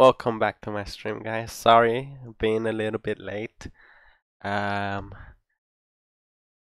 Welcome back to my stream, guys. Sorry, being a little bit late. Um,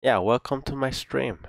yeah, welcome to my stream.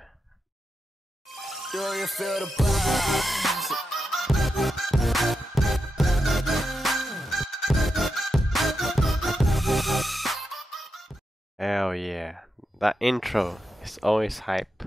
Hell yeah, that intro is always hype.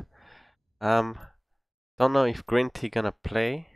Um, don't know if Green Tea gonna play.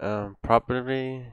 Um, probably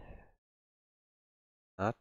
not.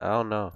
I don't know.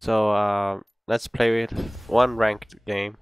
So, um, let's play with one ranked game.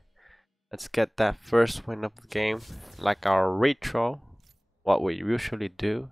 Let's get that first win of the game, like our retro, what we usually do.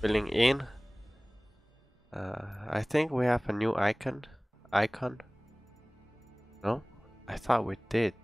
Filling in. Uh, I think we have a new icon. Icon. No, I thought we did.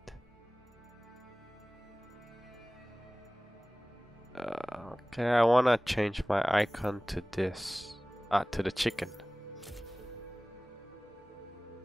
Okay, I wanna change my icon to this. Ah, to the chicken.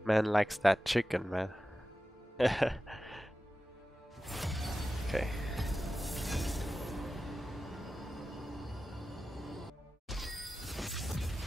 Man likes that chicken, man. okay.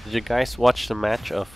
Did you guys watch the match of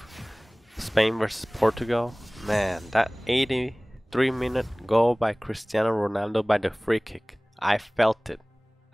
Spain versus Portugal? Man, that 83 minute goal by Cristiano Ronaldo by the free kick. I felt it.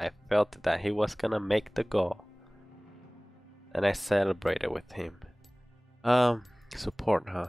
I felt that he was gonna make the goal. And I celebrated with him. Um, support, huh?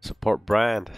Support brand.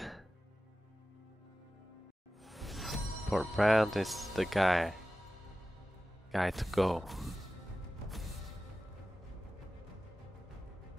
Support brand is the guy. Guy to go.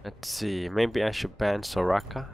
Let's see, maybe I should ban Soraka.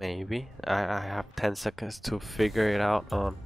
Maybe. I, I have 10 seconds to figure it out on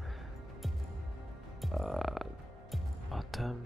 uh, bottom.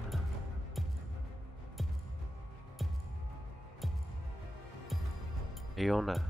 Leona.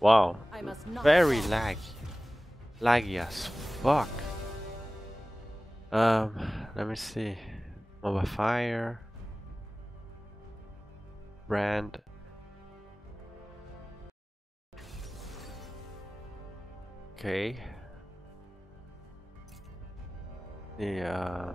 Wow, I must not very laggy. Laggy as fuck. Um, let me see. Mobile Fire. Brand. Okay. The uh,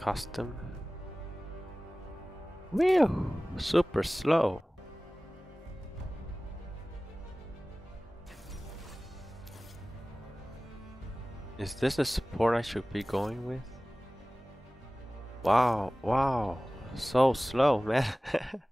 custom. Whew, super slow. Is this the support I should be going with? Wow, wow, so slow, man.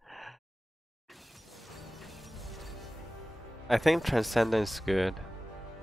I think Transcendence is good.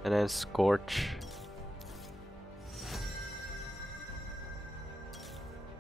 And then Scorch.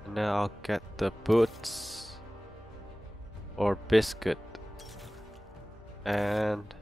And then I'll get the Boots. Or Biscuit. And...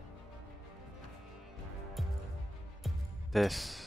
This.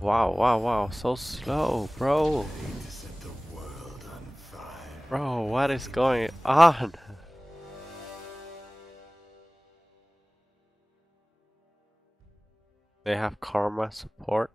Wow, wow, wow, so slow, bro. Bro, what is going on? They have karma support.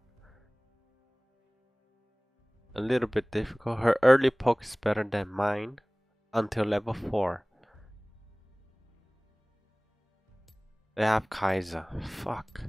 A little bit difficult. Her early poke is better than mine until level 4. They have Kaiser. Fuck.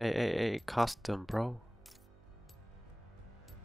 Hey, hey, hey, custom, bro.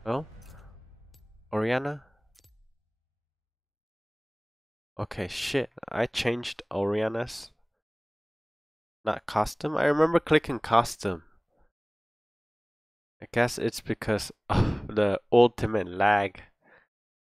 No? Oriana? Okay, shit. I changed Oriana's. Not custom? I remember clicking custom. I guess it's because of the ultimate lag.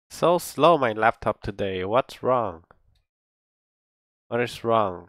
So slow my laptop today. What's wrong? What is wrong?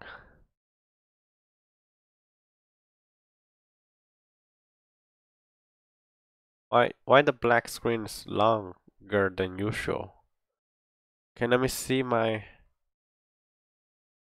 Why why the black screen is longer than usual? Can let me see my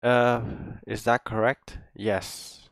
uh is that correct? Yes.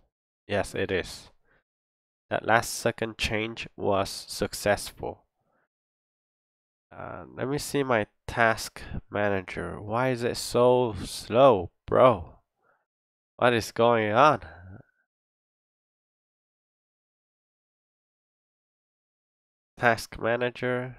Yes it is. That last second change was successful. Uh, let me see my task manager. Why is it so slow, bro? What is going on? Task Manager,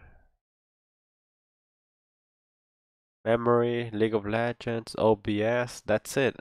Memory, League of Legends, OBS. That's it.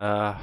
Uh,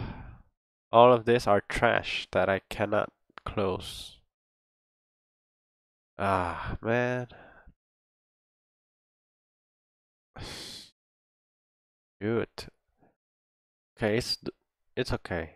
all of these are trash that I cannot close. Ah, man. Good. Okay, it's it's okay.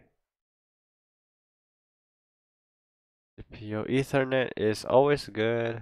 CPU Ethernet is always good.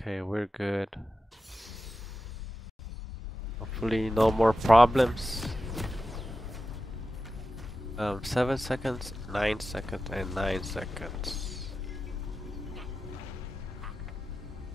Okay, we're good. Hopefully no more problems. Um, 7 seconds, 9 seconds, and 9 seconds.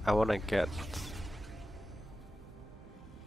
I wanna get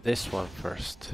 this one first.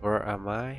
Where am I?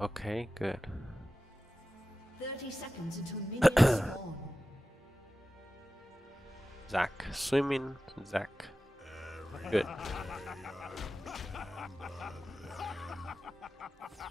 Okay, good. 30 seconds until minions spawn. Zach. Swimming, Zach. Good.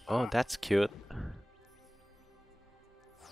Oh, that's cute.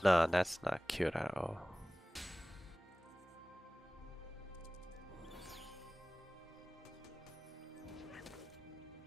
No, that's not cute at all.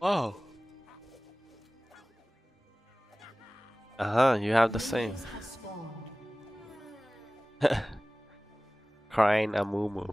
Wow. Uh huh, you have the same. Crying a moo moo.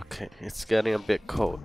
Okay, it's getting a bit cold.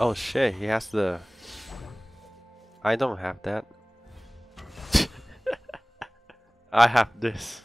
Oh shit, he has the. I don't have that. I have this.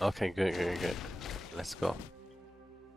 Okay, good, good, good. Let's go.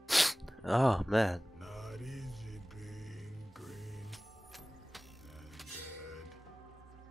Oh man. Not easy being green and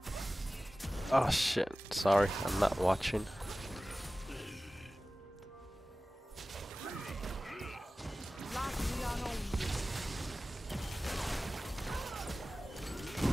dead. Oh shit. Sorry, I'm not watching.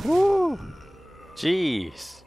Woo! Jeez.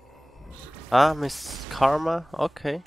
Ah, Miss Karma? Okay.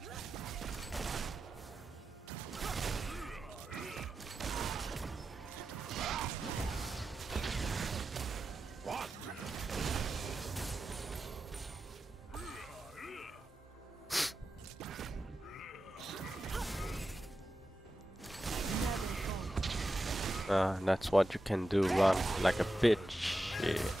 That's what you can do, run like a bitch. Yeah.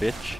Bitch.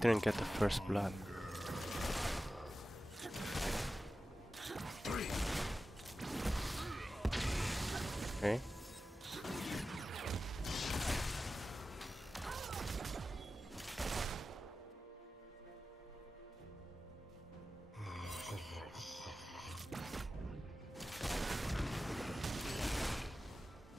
didn't get the first blood.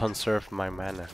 conserve my mana.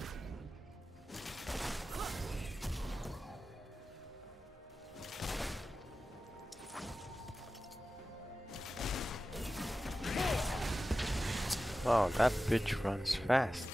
Wow, that bitch runs fast.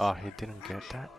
Oh, he didn't get that?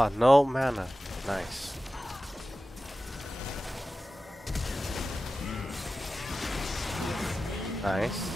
Oh, no mana. Nice. Nice.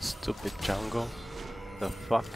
Stupid jungle. The fuck?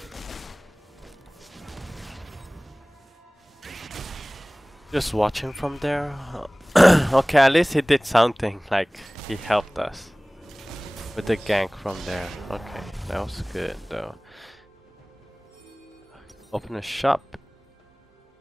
Just watching from there. okay, at least he did something. Like he helped us with the gank from there. Okay, that was good though. Open a shop.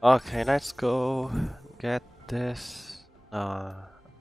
Okay, let's go get this. Uh,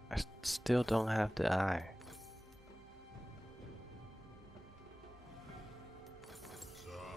I still don't have the eye.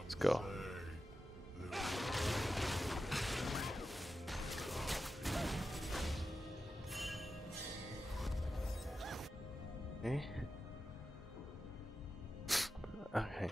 Let's go. Okay. Okay.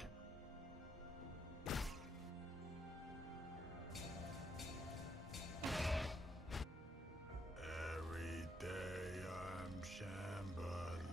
Every day I'm shambling.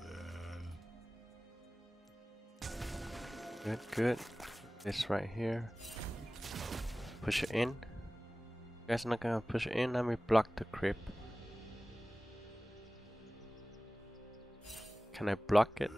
Good, good. This right here. Push it in. You guys not gonna push it in? Let me block the creep. Can I block it?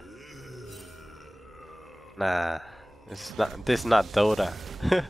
Nah, this is not. This is not Dota.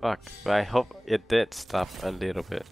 Fuck. But I hope it did stop a little bit.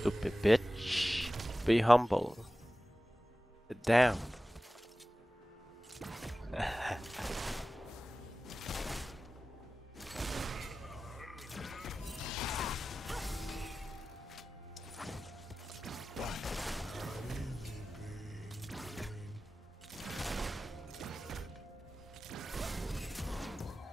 Stupid bitch. Be humble. Sit down.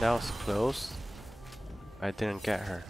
now was closed. I didn't get her.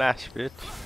Flash preto.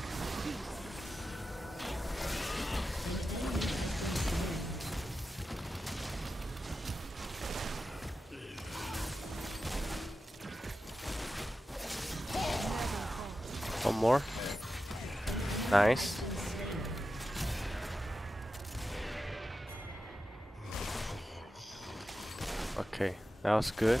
That was good.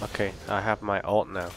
Okay, I have my ult now.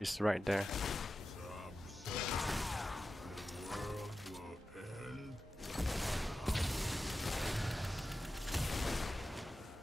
It's right there.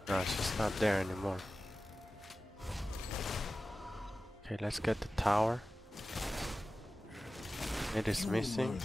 No, it's just not there anymore. Okay, let's get the tower. It is missing.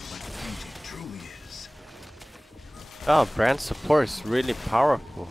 Oh, brand support is really powerful.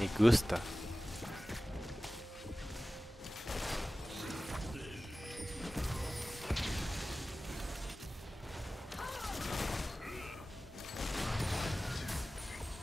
Me gusta.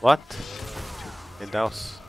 What? It does.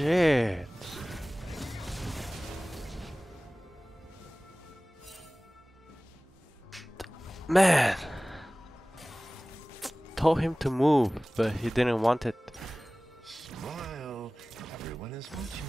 Shit. Man. Told him to move, but he didn't want it. Smile. Everyone is watching.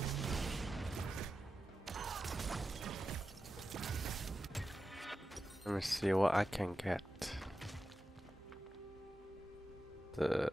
Let me see what I can get. The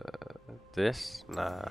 this nah.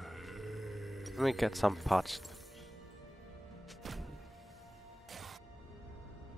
Let me get some pots.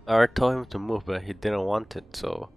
I already told him to move, but he didn't want it, so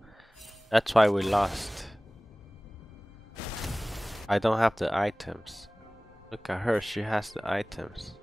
that's why we lost. I don't have the items. Look at her, she has the items.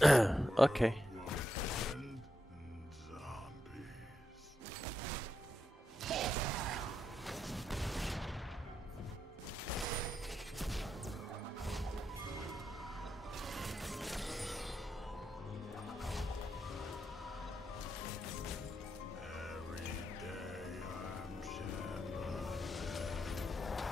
Okay.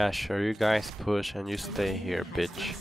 Yeah, sure, you guys push and you stay here, bitch.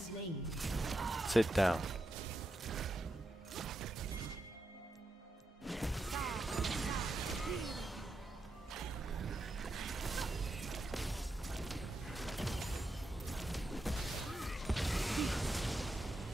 Sit down.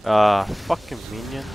Ah, fucking minion.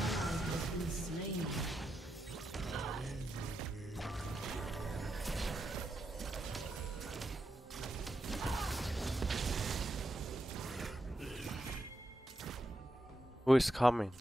Who is coming?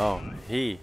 Oh, he.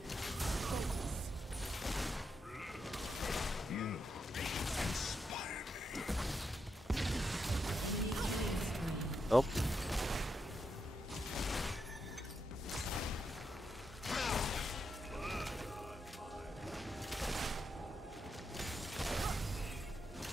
Nope.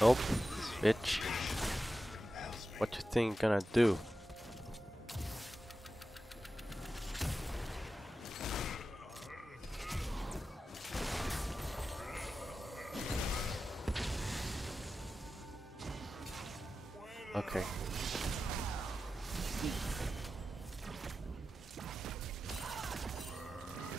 Nope, bitch. What you think gonna do?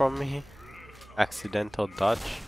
From me. Accidental dodge.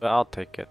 But I'll take it.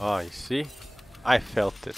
Oh, you see? I felt it.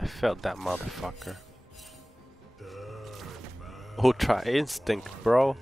I felt that motherfucker. Ultra instinct, bro.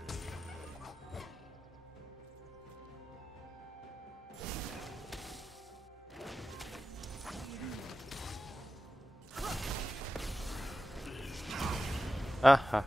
Aha.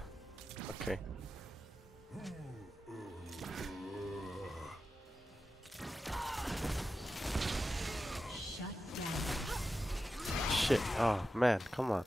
Okay. Shit. Oh man, come on.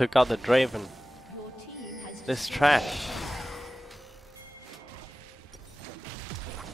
Took out the Draven. This trash.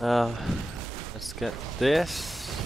Uh, let's get this.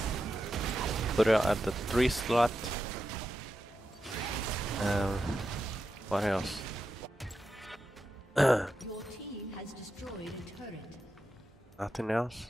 Put it at the three slot. Um, what else? Nothing else?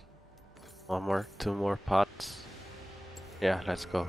One more, two more pots. Yeah, let's go.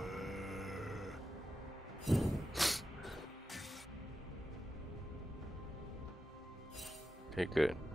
Okay, good.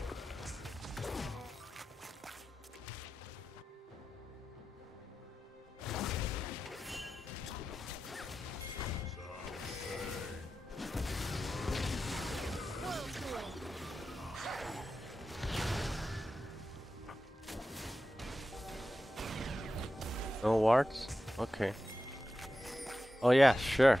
Yeah, sure.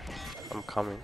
I'm coming.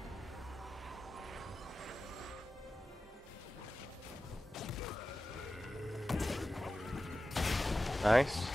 Nice.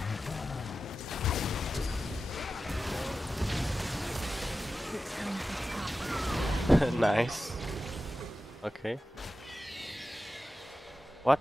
nice. Okay. What?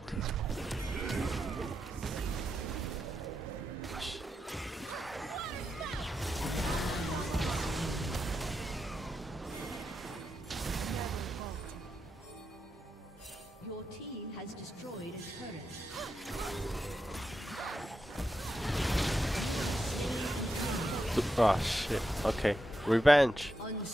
Revenge.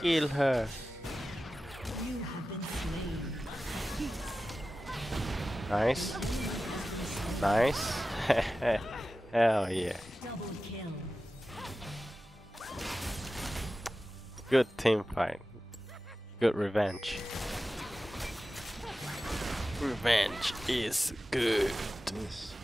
Kill her. You have been slain. Nice. Nice. Hell yeah. Good team fight. Good revenge. Revenge is good. This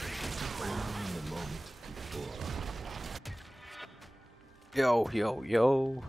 Yo, yo, yo.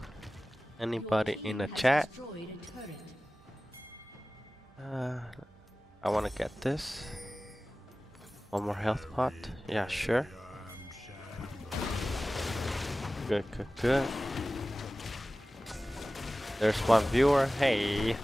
Anybody in the chat? Uh, I want to get this. One more health pot. Yeah, sure. Good, good, good. There's one viewer. Hey.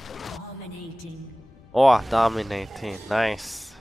Oh, dominating. Nice.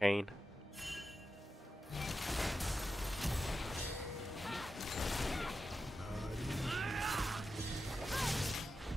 Kane.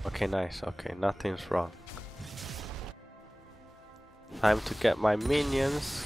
Okay, nice. Okay, nothing's wrong. Time to get my minions.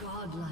Godlike.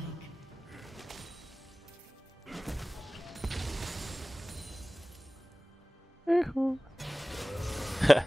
Let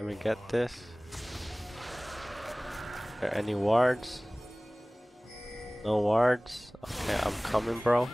me get this. There any wards? No wards? Okay, I'm coming, bro.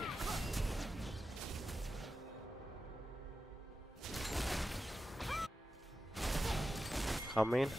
Coming.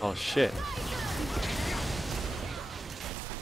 Oh shit.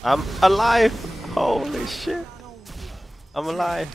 I'm alive! Holy shit! I'm alive!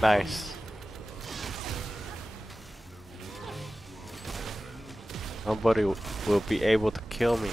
Nice. Nobody will be able to kill me.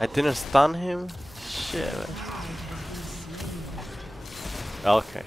I didn't stun him? Shit. Okay.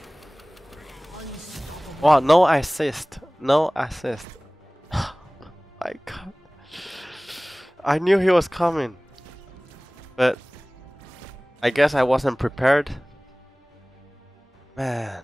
Wow, no assist. No assist. My god. I knew he was coming. But I guess I wasn't prepared. Man.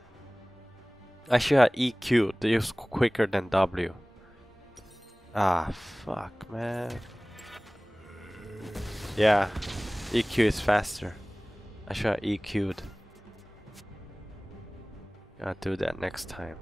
I should have EQ to use quicker than W. Ah, fuck, man. Yeah, EQ is faster. I should have EQ'd. Gotta do that next time.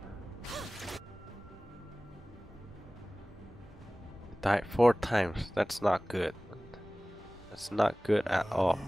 Died four times. That's not good. That's not good at all.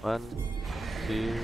One, two.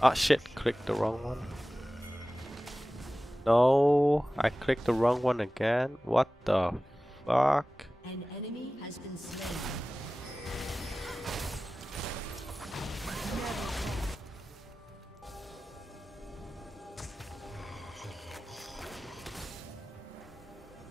Ah shit, clicked the wrong one. No, I clicked the wrong one again. What the fuck? An enemy has been slain.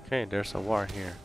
Okay, there's a war here.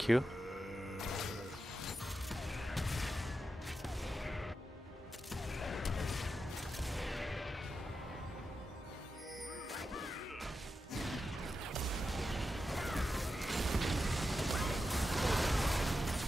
Thank you.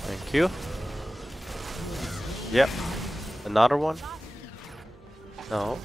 Thank you. Yep. Another one? No.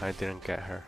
I didn't get her.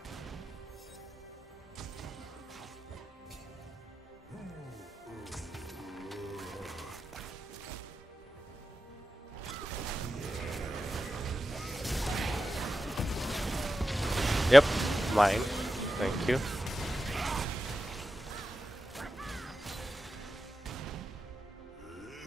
Yep, mine. Thank you.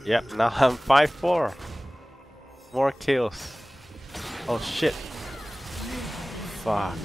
Yep, now I'm 5-4. More kills. Oh shit. Fuck.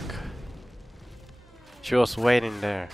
She was waiting there.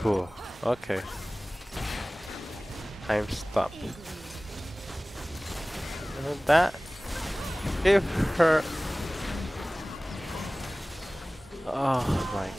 Cool. Okay. Time stop. And that give her Oh my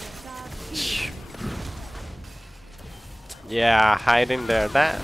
Yeah, hiding there. That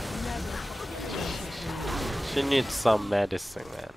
she needs some medicine, man.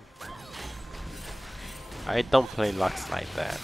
I don't play Lux like that.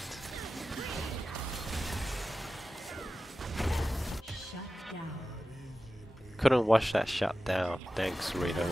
Couldn't watch that shut down. Thanks, Rito.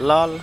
LOL.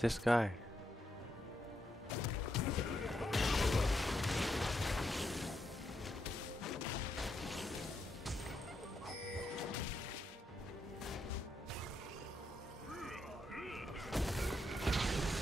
This guy?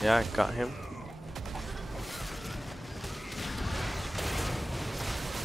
Yeah, I got him.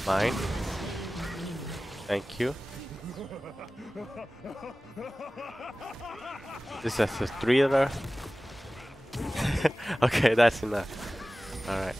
Mine. Thank you. This is a thriller. okay, that's enough. Alright.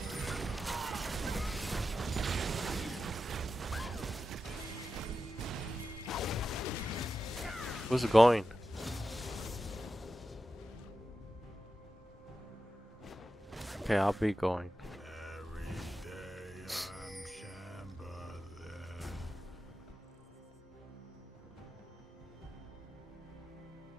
Who's going? Okay, I'll be going.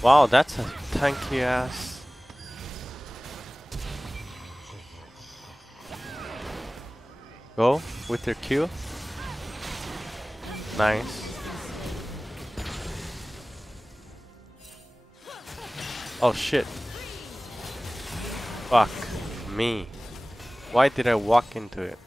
Wow, that's a tanky ass. Go with your Q. Nice. Oh shit. Fuck me. Why did I walk into it?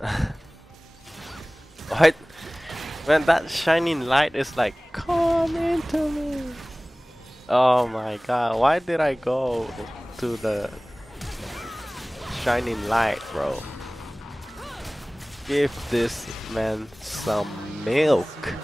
Why? Man, that shining light is like, Come into me. Oh my god, why did I go to the shining light, bro? Give this man some milk.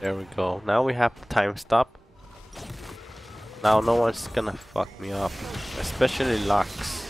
There we go. Now we have the time stop. Now no one's gonna fuck me up. Especially Lux.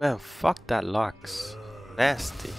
Man, fuck that Lux. Nasty.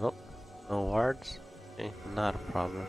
Nope, no wards. Okay, not a problem.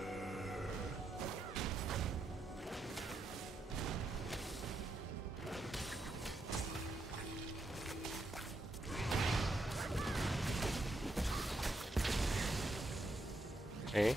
Okay.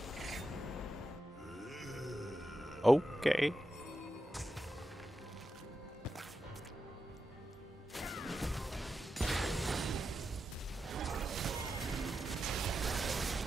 Okay.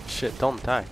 Shit, don't die.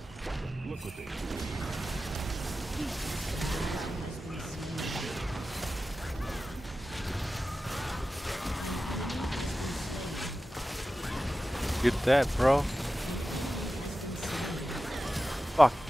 Get that, bro.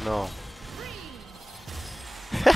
No.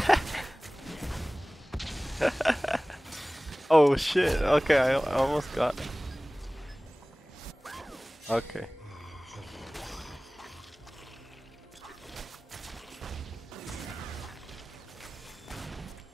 oh shit. Okay, I, I almost got it. Okay.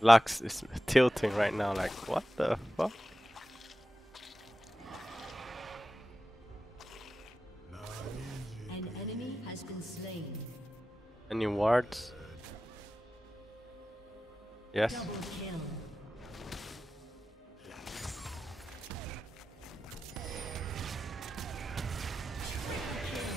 Lux is tilting right now like what the fuck?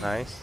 Nice.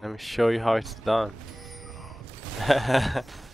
Let me show you how it's done.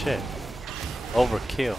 shit. Overkill.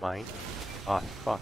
Mine? Oh fuck.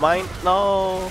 Mine? No!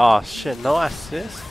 Oh shit, no assist?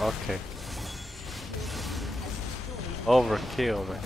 Okay. Overkill, man.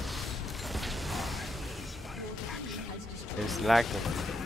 It's lagging.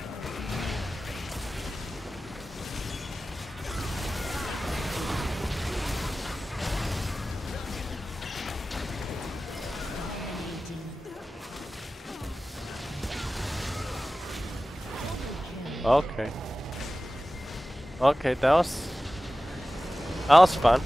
Okay. Okay, that was that was fun.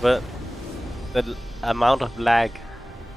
But the amount of lag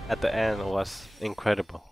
at the end was incredible.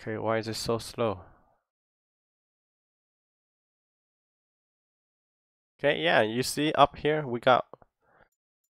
Okay, why is it so slow? Okay, yeah, you see up here we got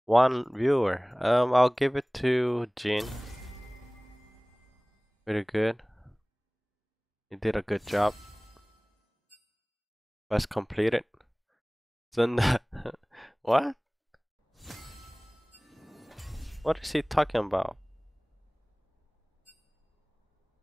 one viewer. Um, I'll give it to Jin. Pretty good. You did a good job. Quest completed. Then what? What is he talking about?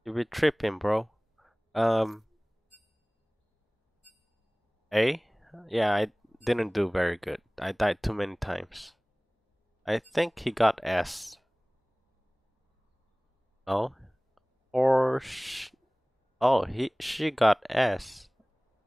You be tripping, bro. Um. A? Yeah, I didn't do very good. I died too many times. I think he got S. Oh, or sh- oh, he she got S.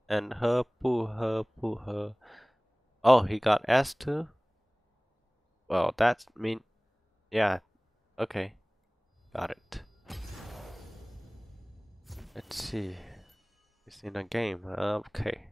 and her, poo her, poo her. Oh, he got S too? Well, that's mean. Yeah, okay. Got it. Let's see. It's in a game. Okay.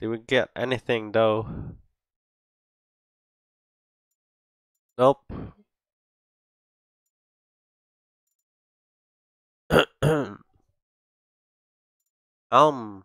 Did we get anything though? Nope. Um,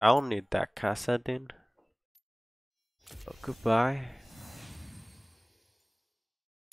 I don't need that Kassadin. So goodbye.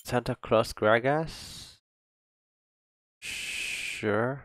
Santa Claus Gragas? Sure.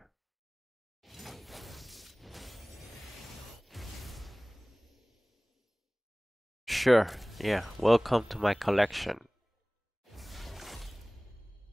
Sure, yeah, welcome to my collection.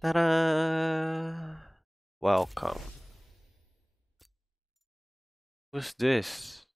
Ta-da! Welcome. Who's this?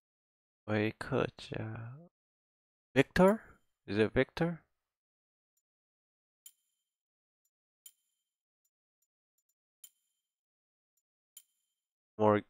Wait, coach. Uh, Victor? Is it Victor? Mor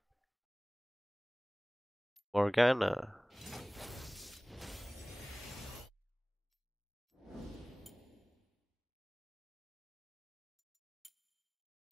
Morgana.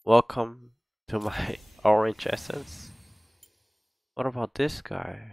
Welcome to my orange essence. What about this guy?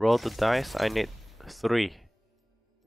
Roll the dice, I need three.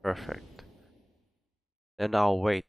Perfect. Then I'll wait.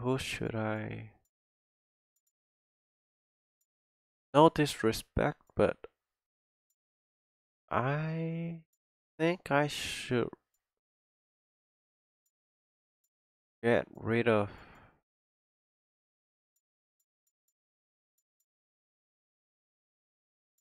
Who should I? No disrespect, but I think I should get rid of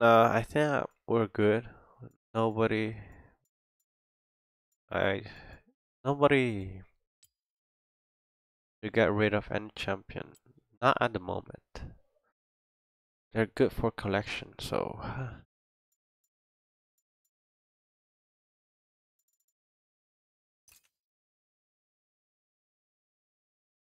uh, I think we're good. Nobody I nobody to get rid of any champion. Not at the moment. They're good for collection, so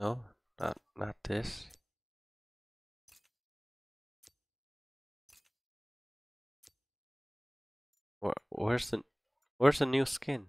No, not not this. Where where's the where's the new skin?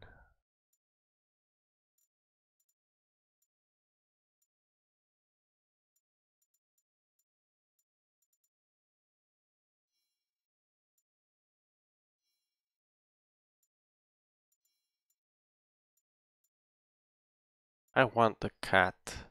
I want the cat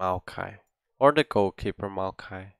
Maokai or the goalkeeper Maokai.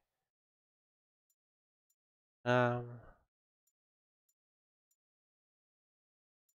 Um,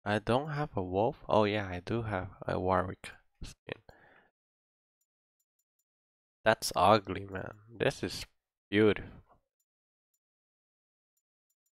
I don't have a wolf. Oh yeah, I do have a Warwick skin. That's ugly, man. This is beautiful.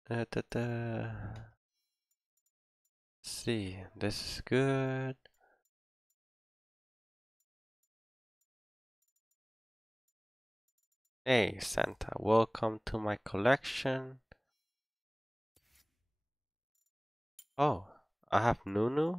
Da, da, da. See, this is good. Hey Santa, welcome to my collection. Oh, I have Nunu,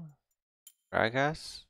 Gragas.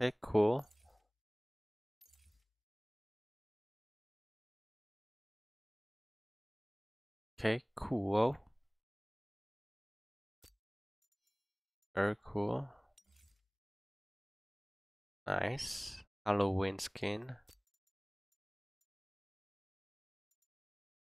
Okay, cool. Okay, cool. Very cool. Nice. Halloween skin.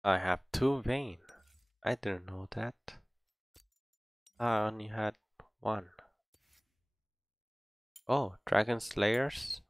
I have two vein. I didn't know that. I only had one. Oh, Dragon Slayers?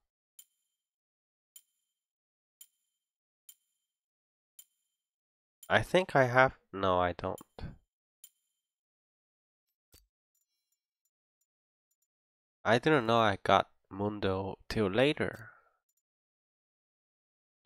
I think I have. No, I don't. I didn't know I got Mundo till later.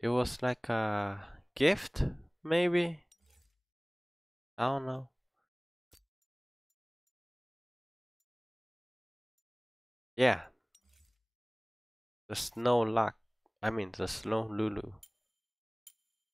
It was like a gift, maybe? I don't know. Yeah. The snow lock. I mean the snow Lulu.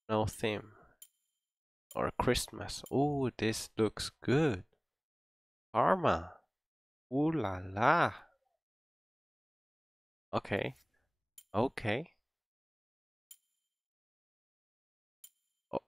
No theme. or Christmas. Oh, this looks good. Karma. Ooh la la. Okay. Okay.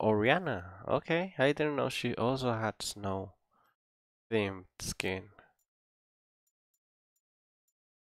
Oriana. Okay. I didn't know she also had snow themed skin.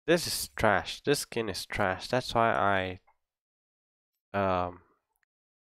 This is trash. This skin is trash. That's why I um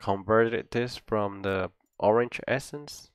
converted this from the orange essence.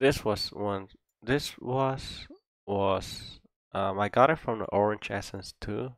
This was one. This was was um I got it from the orange essence too.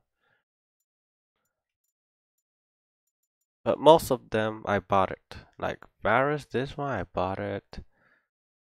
But most of them I bought it. Like Varus, this one I bought it.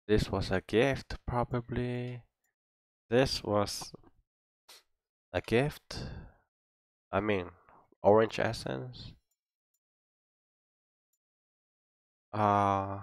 This was a gift probably. This was a gift. I mean, orange essence. Uh,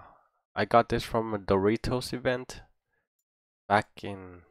I got this from a Doritos event back in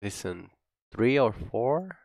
season three or four.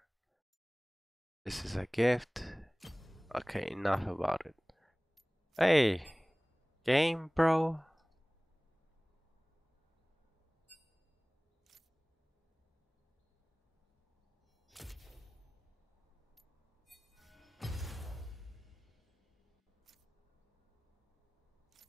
This is a gift. Okay, enough about it. Hey, game, bro.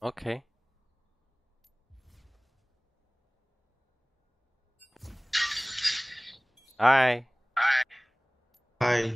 Okay. Hi, 嗨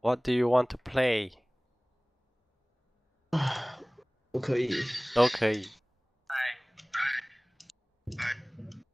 ，what do you want to play? 不可以。都可以。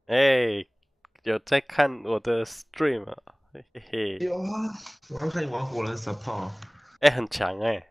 哎，有在看我的 stream 啊？嘿嘿嘿，有啊，我要看你玩火人 support，哎，很强哎。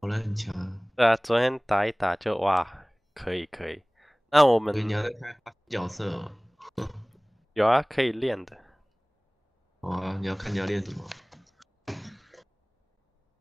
火人很强啊。对啊，昨天打一打就哇，可以可以。那我们你要在开发角色哦。有啊，可以练的。好啊，你要看你要练什么？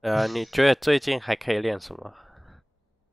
呃，你觉得最近还可以练什么？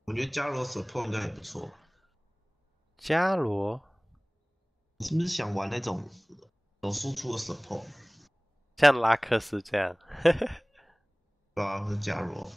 我觉得伽罗 support 应该也不错。伽罗，你是不是想玩那种有输出的 support？像拉克斯这样。对啊，是伽罗。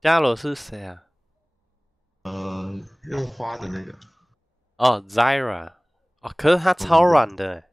伽罗是谁啊？呃，用花的那个。哦，Zyra。哦，可是他超软的欸。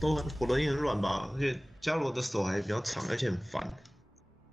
都很火人也很软吧，而且伽罗的手还比较长，而且很烦。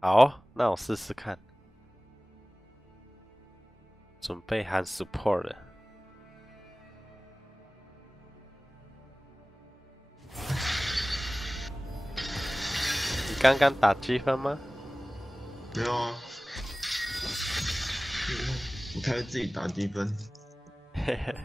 好，那我试试看。准备喊 support 了。你刚刚打积分吗？没有啊，我开始自己打积分，嘿嘿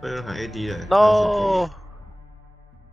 被人喊 AD 了。，no，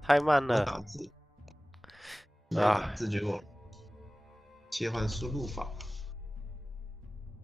太慢了。打字，啊打字结果切换输入法，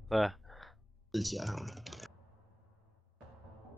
对，字起来好了。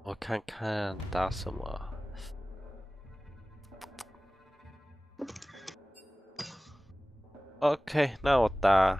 我看看打什么。OK，那我打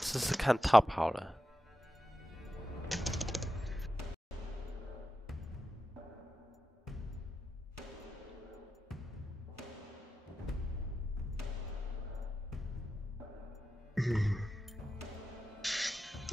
试试看 Top 好了。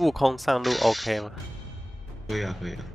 悟空上路 OK 吗？可以啊，可以啊。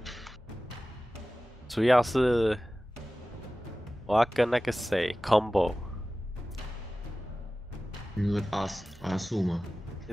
主要是我要跟那个谁 combo，你说阿阿树吗？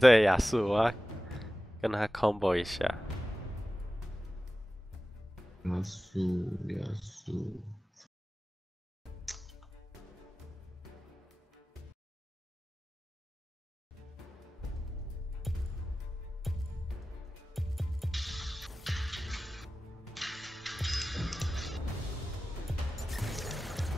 对亚素，我要跟他 combo 一下。阿树，亚树。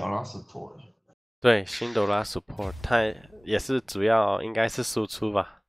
哦，新岛拉 support 了对，辛德拉 support，他也是主要应该是输出吧。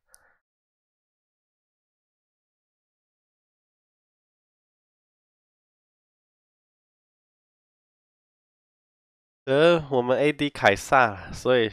呃，我们 AD 凯撒，所以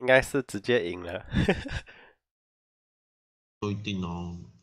应该是直接赢了。不一定哦。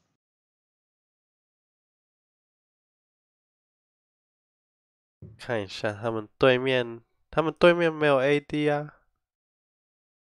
看一下他们对面，他们对面没有 AD 啊。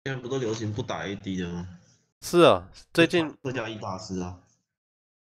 现在不都流行不打 AD 的吗？是哦，最近这叫一大师啊，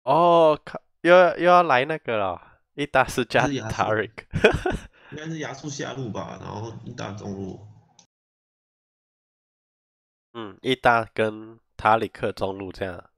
哦，靠，又要又要来那个了，一大师加是亚瑟 Tarik。应该是亚速下路吧，然后一大中路。嗯，一大跟塔里克中路这样。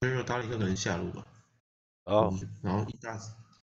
没有塔里克可能下路吧。哦，嗯然后一大，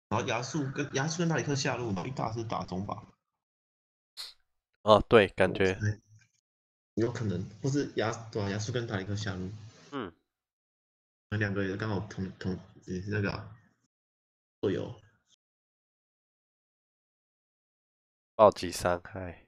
然后亚速跟亚速跟达里克下路，然后一大是打中吧。哦，对，感觉，有可能，或是亚对啊，亚速跟达里克下路，嗯，那两个也刚好同同也是那个啊队友。暴击伤害。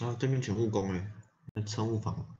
啊，对面全护攻哎，那撑护防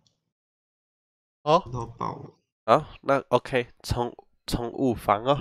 哦，到爆了。好，那 OK，冲冲物房哦。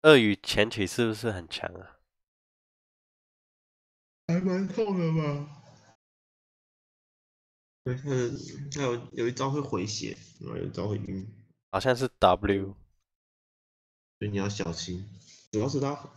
鳄鱼前期是不是很强啊？还蛮痛的吧？对，他的他有有一招会回血，然后有一招会晕，好像是 W。所以你要小心。主要是他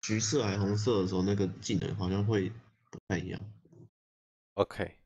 橘色还红色的时候，那个技能好像会不太一样。OK，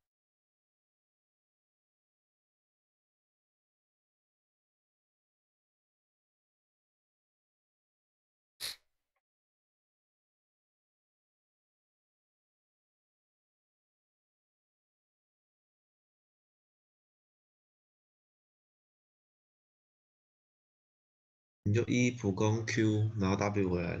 你就一普攻 Q，然后 W 回来，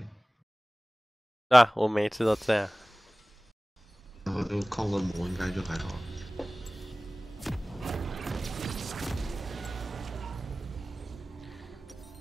啊，我每一次都这样。然后就控个魔，应该就还好。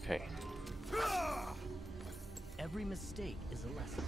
OK， Every mistake is a lesson.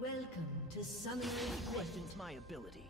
Welcome to Summoning Questions Questions. my ability.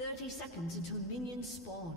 Thirty seconds until minions spawn.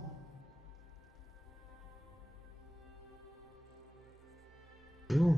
哎呦，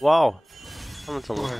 哇哦，他们怎么？快！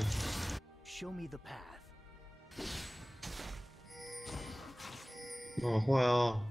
Show me the path. 好坏哦！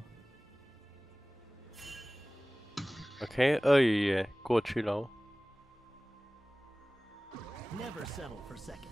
OK，鳄鱼也过去喽。 Never settle for second.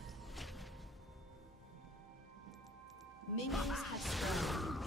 Minions have spawned.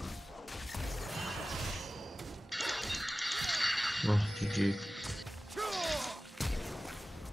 啊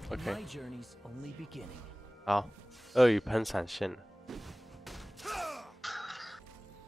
，GG，OK，My journey's only beginning. 好，鳄鱼喷闪现了。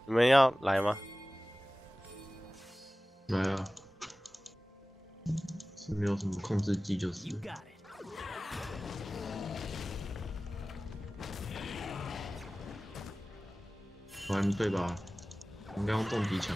你们要来吗？来啊！是没有什么控制技就是 You got it. 我还没对吧？应该用重敌抢。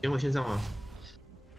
点我线上吗？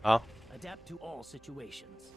好， Adapt to all situations.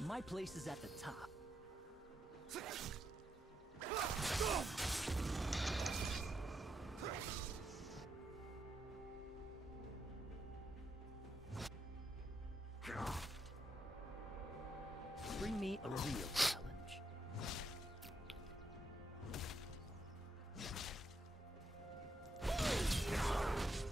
My place is at the top.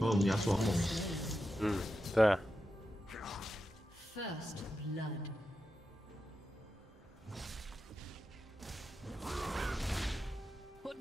哦，我们亚索好猛。slain. 嗯，对啊，First blood. Put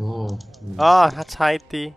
哦，嗯啊，他差一滴。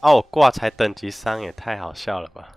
啊，我挂才等级三，也太好笑了吧！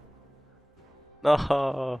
no，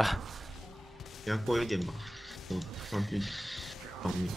了，呃，给他过一点吧，我上去帮你。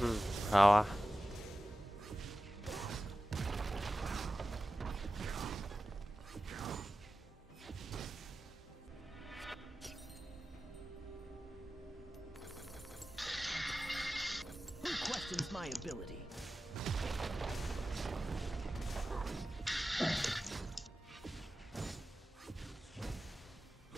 嗯，好啊。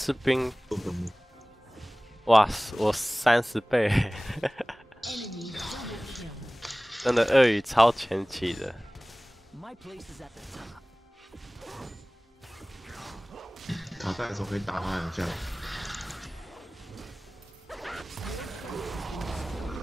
吃兵，做本木，哇，我三十倍. 真的鳄鱼超前期的。在的时候可以打他两下。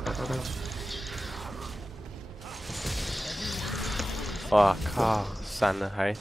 打打打！哇靠，闪了还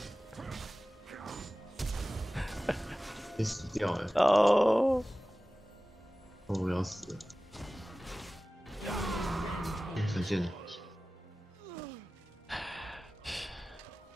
你死掉了、哦，哦，我要死了。嗯闪现了，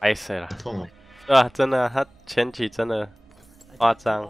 挨谁了？痛哦！对啊，真的啊、他前期真的夸张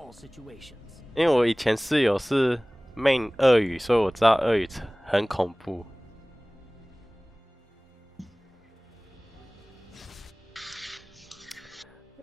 因为我以前室友是 main 鳄鱼，所以我知道鳄鱼很恐怖。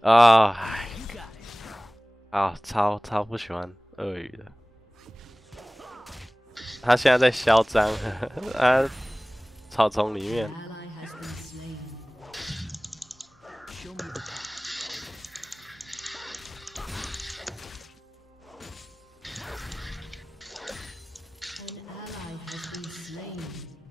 啊.啊，超超不喜欢鳄鱼的。他现在在嚣张，啊，草丛里面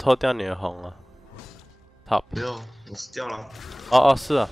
偷掉你的红了，top。没有，我死掉了。哦哦，是啊。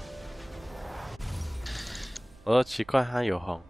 我说奇怪，他有红。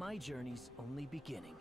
My journey's only beginning.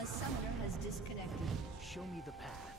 A summoner has disconnected. Show me the path.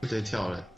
直接跳了。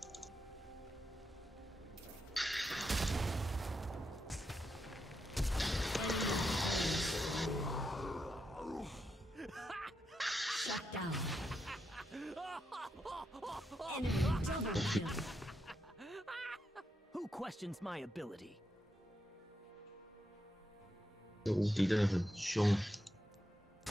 My ability? 这无敌真的很凶，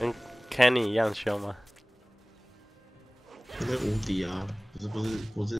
跟 Kenny 一样凶吗？那个无敌啊，不是不是不是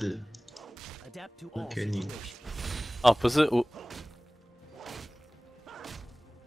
to all Kenny. 哦，不是无。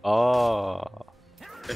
哦哎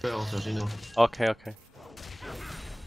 对哦，小心哦，，OK OK，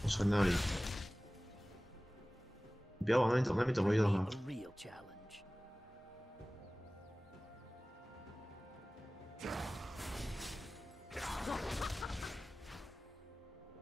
我传那里，你不要往那边走，那边走会遇到他。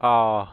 哦。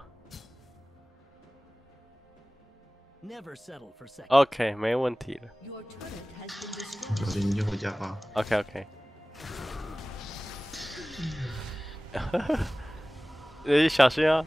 neversettleforsakenok 没问题的。有你就回家吧。OK OK。哈哈，小心啊！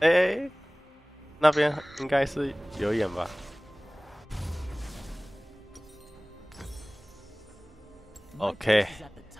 哎、那边应该是有眼吧？OK，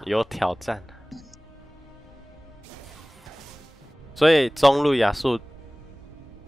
有挑战。所以中路亚素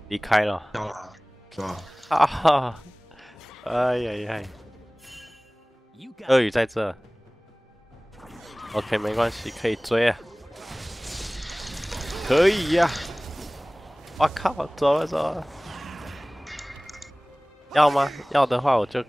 离开了，跳了，是吧？哈哈！哎呀呀！鳄鱼在这。OK，没关系，可以追啊，可以呀、我靠，走了走了。要吗？要的话我就.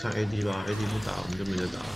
看 AD 吧，AD 不打我们就没得打了。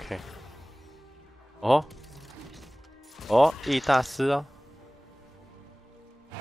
OK。哦，哦，易大师哦。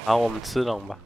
好，我们吃龙吧。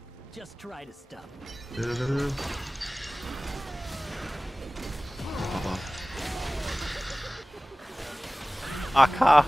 啊靠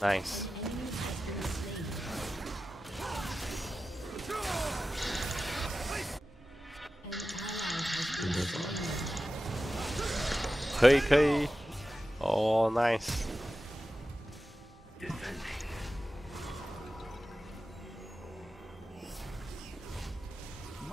！Nice，可以可以。哦、n i c e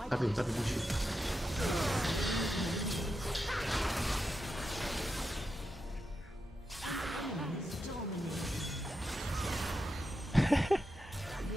大兵大兵不去，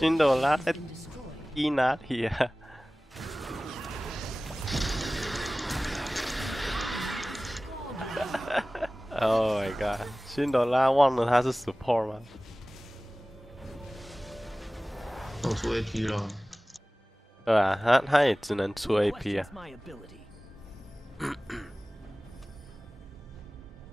金朵拉在 Been destroyed. 低哪里啊 ？Oh my god！辛朵拉忘了他是 support 吗？那我出 AP 了。对啊，他他也只能出 Who AP 啊 questions。my ability?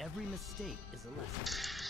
Every mistake is a lesson.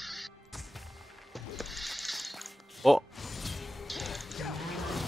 哦。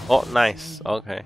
哦 nice ok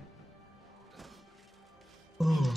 嗯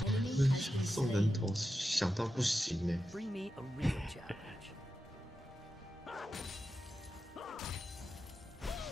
想送人头想到不行呢。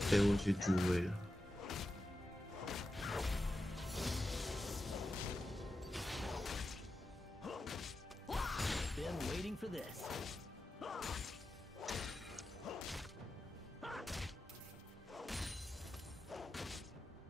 被我 去助威了。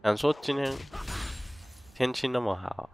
想说今天天气那么好，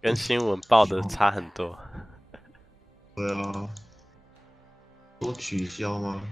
跟新闻报的差很多。对啊，都取消吗？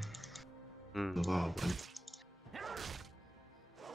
嗯有，办法办。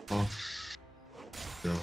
哦，对啊，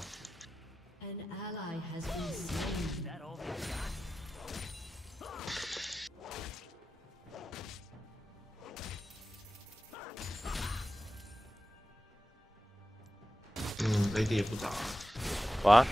哇，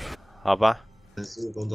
好吧，等十五分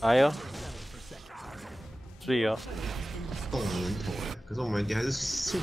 哎呦，注意哦，动了人头哎，可是我们还是输。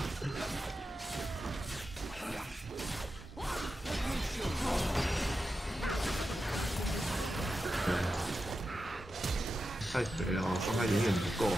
太肥了，伤害远远不够啊！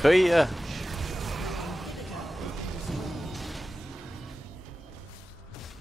可以了。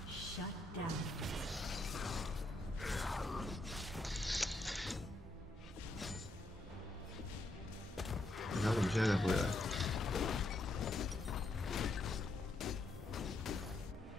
Shut down. 你看我们现在才回来，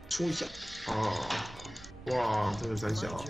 冲一下哦！哇，这个三小，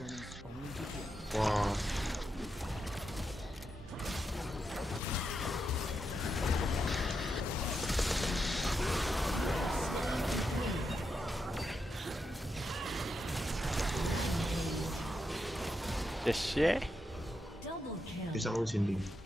经历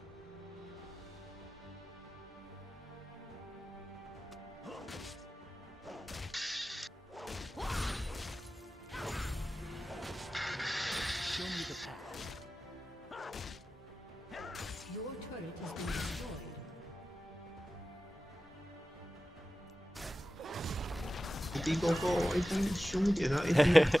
A D 哥哥 AD go go，AD 凶一点啊，AD。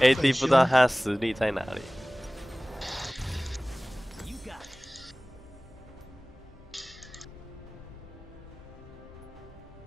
AD 不知道他实力在哪里。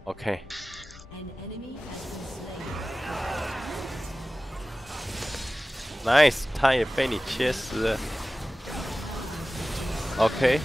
OK。Nice，他也被你切死了。OK，OK，、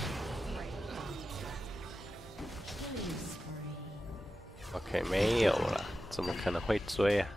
Killing spree. OK，没有了，怎么可能会追啊？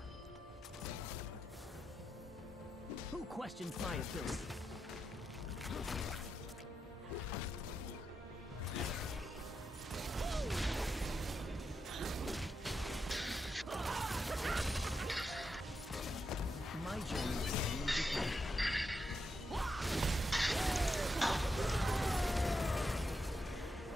Who questions my ability?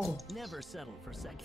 Oh. Never settle for second.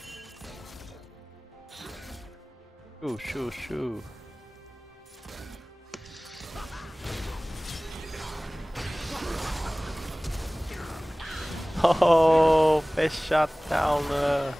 Shoo, shoo, shoo. Oh, best shot down. Uh.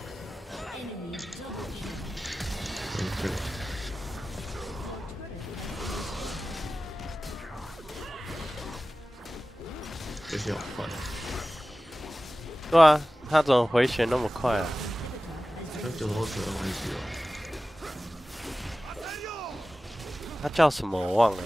This is fun. 他怎么回血那么快啊？跟九头蛇的关系哦。他叫什么我忘了。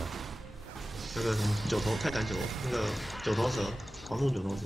那个什么九头泰坦九，那个九头蛇，狂怒九头蛇。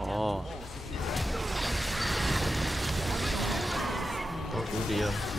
哦，到无敌了，嗯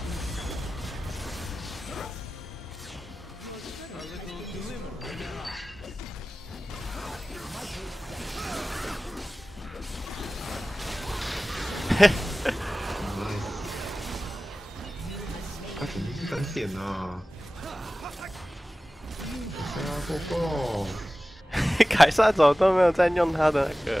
凯撒怎么都没有在用他的那个。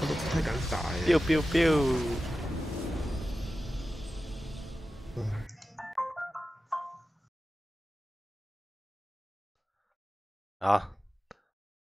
他都不太敢打耶、biu biu biu。啊，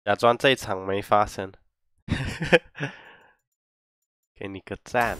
假装这一场没发生，给你个个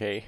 赞。OK。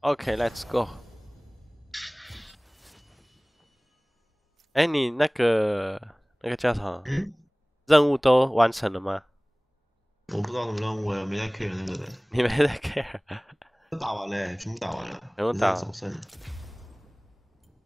OK，Let's go。哎，你那个那个叫什么？嗯，任务都完成了吗？我不知道什么任务，我没在 care 那个的。你没在 care？都打完了，全部打完了，全部打完首胜。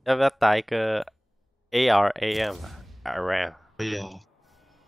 要不要打一个 ARAM 啊？ARAM，可以啊，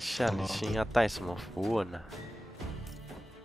一下李欣要带什么符文呢、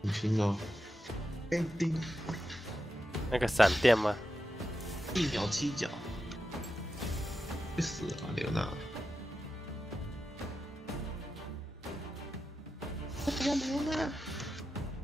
五星哦，ending 那个闪电吗？一秒七角，去死啊，刘娜！不要刘娜！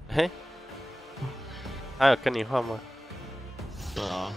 嘿，他有跟你换吗？对啊，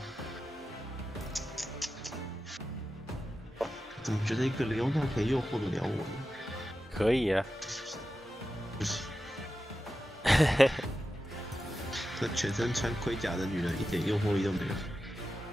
怎么觉得一个刘娜可以诱惑得了我呢？可以啊。这全身穿盔甲的女人一点诱惑力都没有。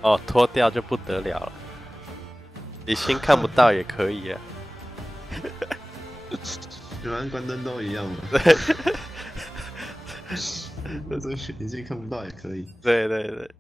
哦，脱掉就不得了了。李欣看不到也可以啊。就跟关灯都一样嘛。那 这个你自己看不到也可以。对对对。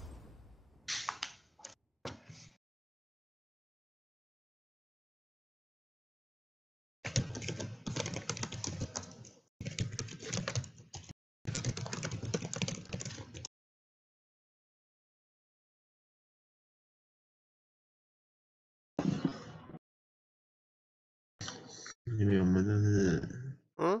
因为我们这是嗯，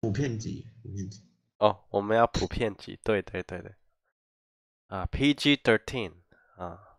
普遍级，普遍级。哦，我们要普遍级，对对对对。啊，PG thirteen 啊。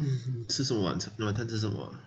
嗯，吃什么晚餐？晚餐吃什么啊？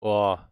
我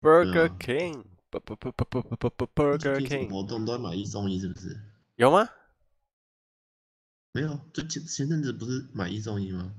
Burger 嗯 King，不不不不不不不不 Burger King 活动都要买一送一，是不是？有吗？没有，就前前阵子不是买一送一吗？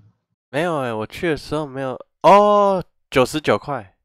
没有哎，我去的时候没有。哦，九十九块。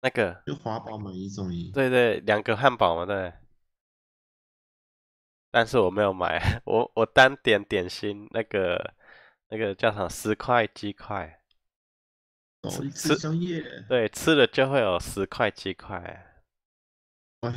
那个，就华宝买一送一。对对，两个汉堡嘛，对。但是我没有买，我我单点点心，那个那个叫什么十块鸡块，哦，一吃次宵夜。对，吃了就会有十块鸡块，哎呦，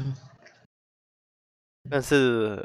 但是。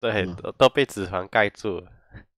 对嗯都都被脂肪盖住了。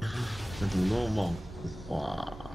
那怎么那么猛？哇.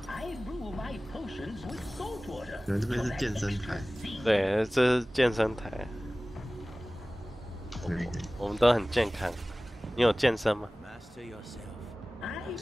原来这边是健身台。对，这是健身台，对，我们都很健康。你有健身吗？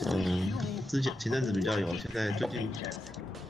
嗯，之前前阵子比较有，现在最近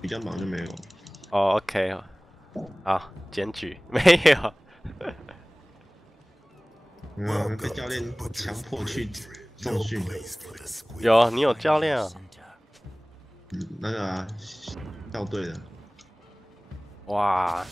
比较忙就没有。哦，OK，好，检举 没有。嗯，被教练强迫去重训。有，你有教练啊那个啊，校队的。哇，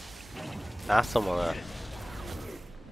拿什么了？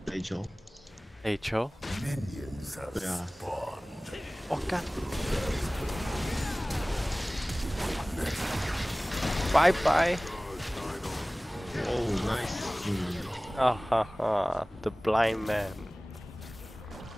垒球。垒球？Yeah. Oh god. Bye bye. Oh nice. Ah ha ha. The blind man.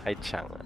Hai 抢了。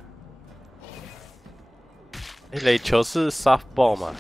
哎，垒球是 softball 吗？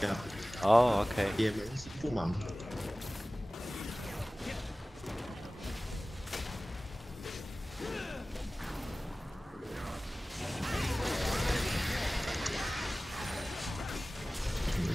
对啊。哦，OK。也没不忙。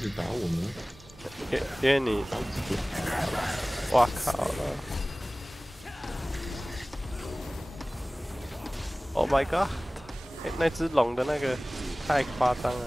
直打我们，因因为你，哇靠了！Oh my god！哎，那只龙的那个太夸张了。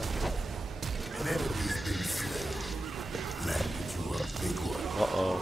哦哦，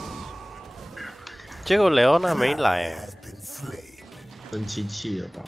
结果雷欧娜没来哎。分机器了吧？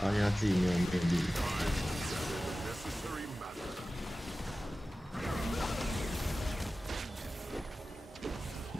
发现他自己没有魅力。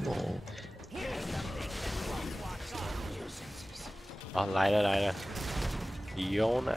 哦，啊，来了来了，伊欧娜，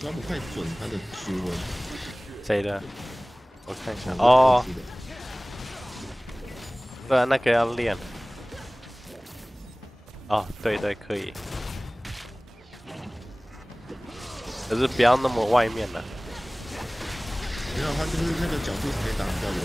抓不太准他的 Q 啊。谁的？我看一下。哦记，得对啊，那个要练。哦，对对，可以。可是不要那么外面了。没有，他就是那个角度可以打比较远。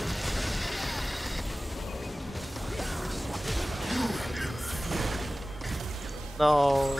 No，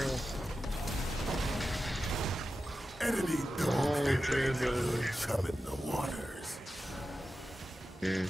哦，这个，嗯，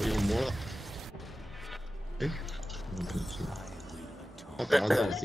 我有魔了。哎，我不是，他打到这 Let 心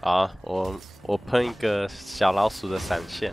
好，我我喷一个小老鼠的闪现。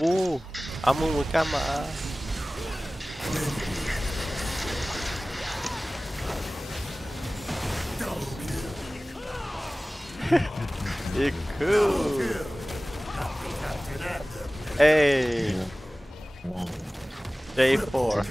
哦，阿木木干嘛？一酷！哎哇，，J four.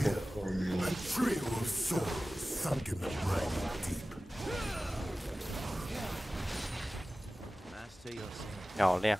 漂亮，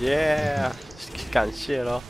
耶、感谢喽。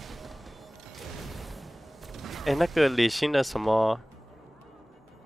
哎，那个李欣的什么，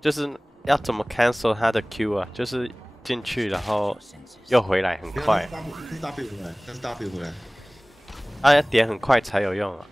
就是要怎么 cancel 他的 Q 啊？就是进去然后又回来很快，那是 W 回来，那是 W 回来。啊，要点很快才有用啊。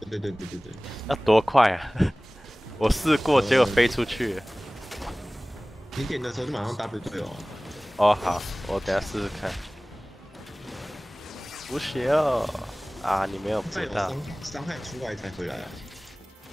对对对对对对，要多快啊？我试过，结果飞出去。你点的时候就马上 W 队友啊。哦，好，我等下试试看。不行啊，你没有再有知道。伤伤害出来才回来啊。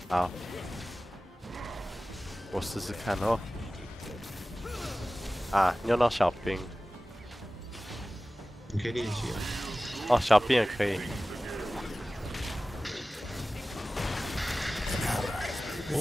好，我试试看哦。啊，用到小兵你可以练习啊。哦，小兵也可以。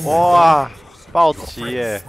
哇，暴击耶！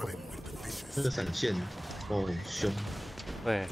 这个闪现，哦，凶。对，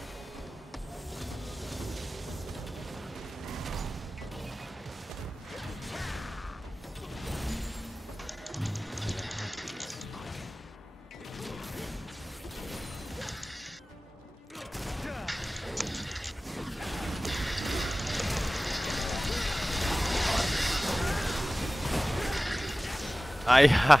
哎呀，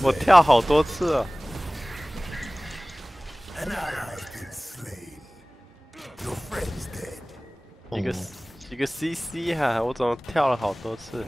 我跳好多次了。一个哦一个 CC 哈、我怎么跳了好多次.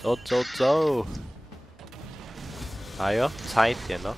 走走走！ 哎呦，差一点哦。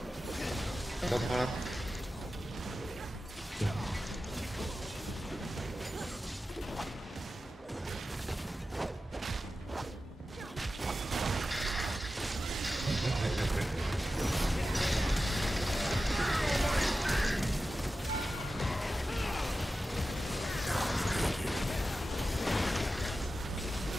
打到他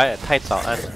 哎，太早按了。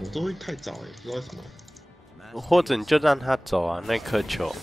我都会太早哎，不知道为什么。或者你就让他走啊，那颗球。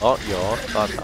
哦，有抓到，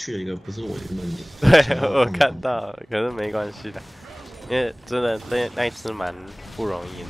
去了一个不是我原本的。对我看到了，可是没关系的，因为真的那那一次蛮不容易的。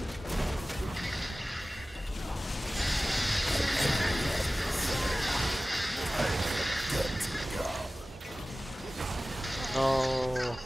哦，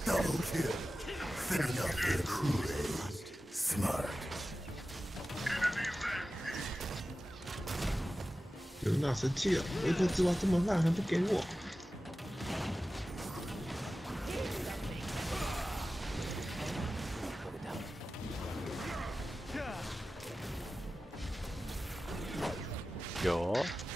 有人哪生气了？微波之王这么烂还不给我？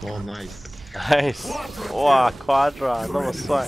哦，nice！Nice，哇，Quadra 那么帅，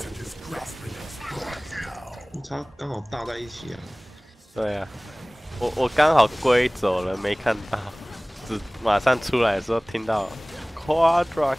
他刚好搭在一起啊！对啊，我我刚好归走了，没看到，只马上出来的时候听到 Quadra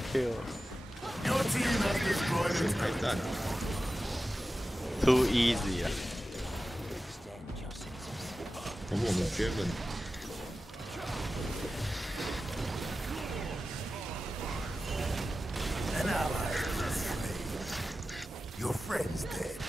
太赞 了！ easy 啊，我们我们 Draven Your friend's dead.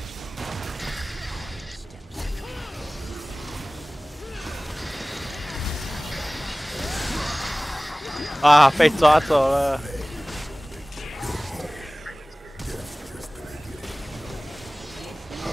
啊，被抓走了。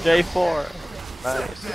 J4，nice，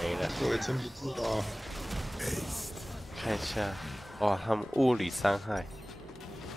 没了。各位撑不住了，看一下，哇，他们物理伤害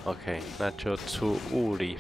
，OK，那就出物理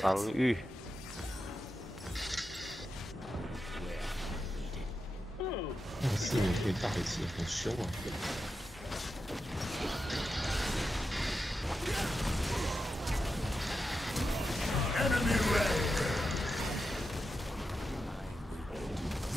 防御。四年可以大一次，好凶啊！You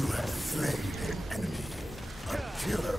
have slain an enemy. A killer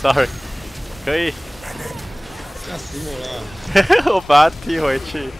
，sorry，可以，吓死我了！我把它踢回去。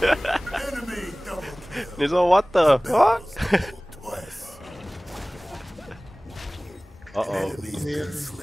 Enemy double kill 你说 what the fuck？ twice. 哦哦，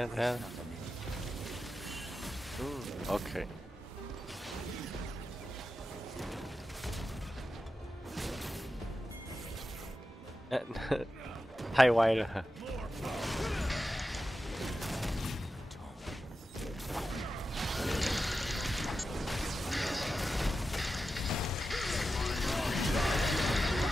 yeah, yeah. Okay. Hi, wire.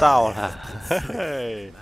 到了，嘿 嘿。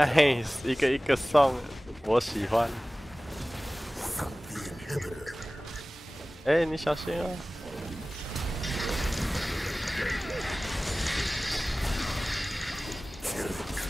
Nice，一个一个送，我喜欢。哎、你小心哦。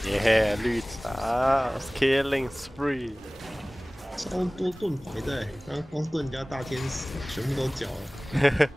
耶、绿茶，killing spree。超多盾牌的欸，刚刚光盾加大天使，全部都缴了，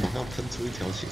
马上喷出一条血。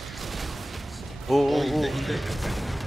哦哦，哦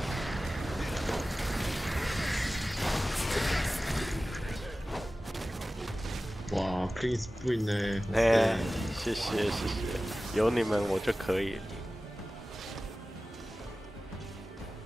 ，Clean Spring 呢？哦，哎对，谢谢谢谢，有你们我就可以。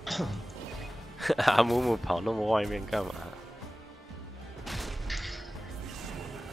阿姆姆跑那么外面干嘛？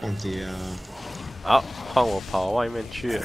忘记啊，好，换我跑外面去了。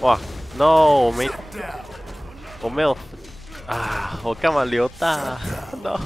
哇，No，我没我没有啊，我干嘛留大、啊、？No，Surprise,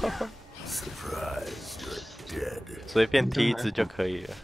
you're dead. 随便踢一只就可以了。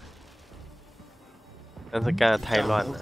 但是干的太乱了。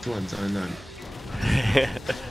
突然站在那里，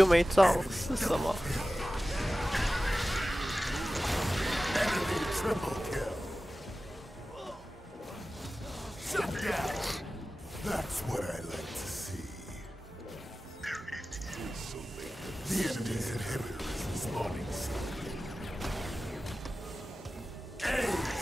又没照是什么？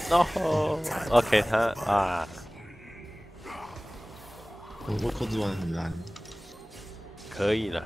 然后 ok 他啊。很多控制很难可以的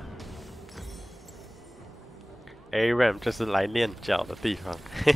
A ram 就是来练脚的地方。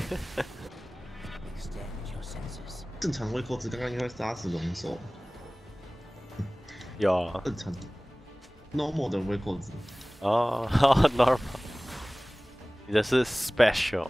正常微控制刚刚应该杀死龙兽。有，正常，normal 的微控制。哦，哈，normal。你的是 special。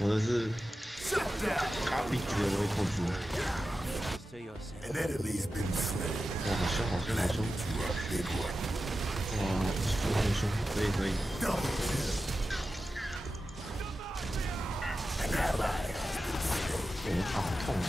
我的是。Big one. 哇，凶很凶，可以可以。我好痛啊！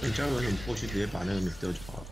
你加入你过去直接把那个 miss 掉就好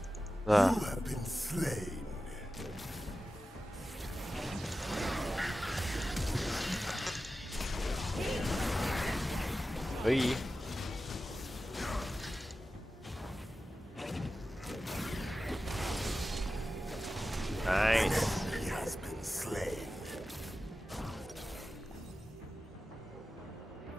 了。啊 You，have been slain. 可以。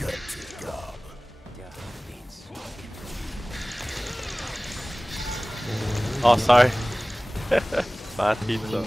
gut to gob. Their heartbeats. 哦，sorry，把他踢走。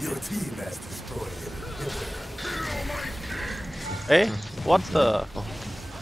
Your team has destroyed him. 哎，what the？哦，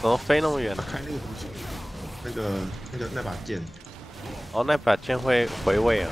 怎么飞那么远？开那个东西，那个那个那把剑， 哦，那把剑会回位啊。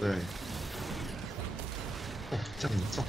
对。哦，这样很重，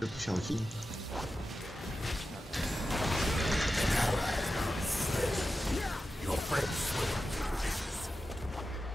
一不小心。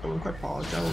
我们快跑，加油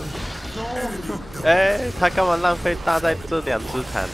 ！No！哎，他干嘛浪费大在这两只坦？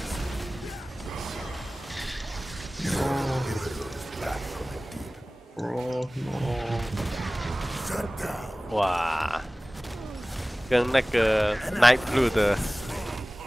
跟那个 Night Blue 的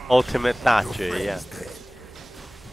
Ultimate 大绝一样。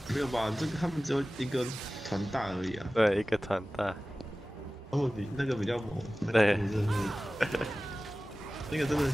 没有吧？这个他们只有一个团大而已啊。对，一个团大。哦，你那个比较猛，那对 那个真的，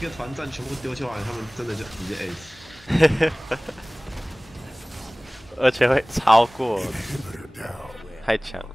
一个团战全部丢下来，他们真的就直接 ace。而且会超过，太强了。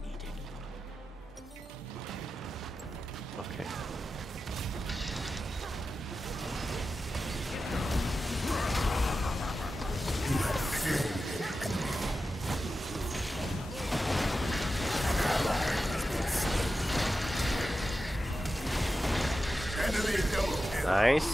Nice，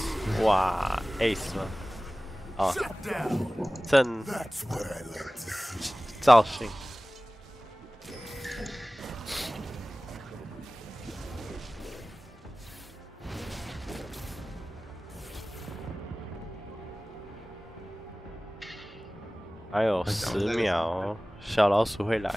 哇，ACE 吗？哦，正，赵信。还有十秒，小老鼠会来。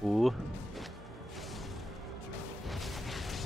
五。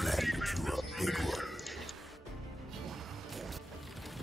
Land you a big one.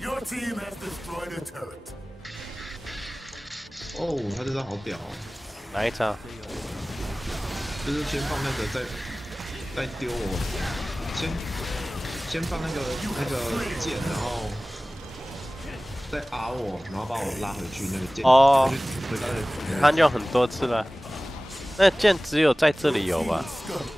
Your team has destroyed a turret. 哦，他这招好屌哦！哪一招？就是先放那个，再再丢我，先先放那个那个剑，然后再打我，然后把我拉回去那个剑。哦回去回到那个他用很多次了。那剑只有在这里有吧？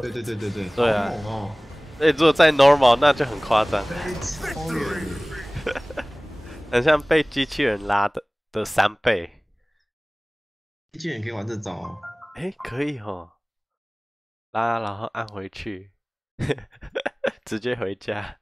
对对对对对。对啊好猛哦！哎，如果在 normal 那就很夸张，很像被机器人拉的的三倍。机器人可以玩这招哦。哎，可以哦，拉然后按回去，直接回家。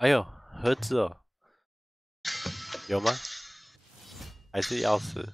哎呦，盒子哦，有吗？还是钥匙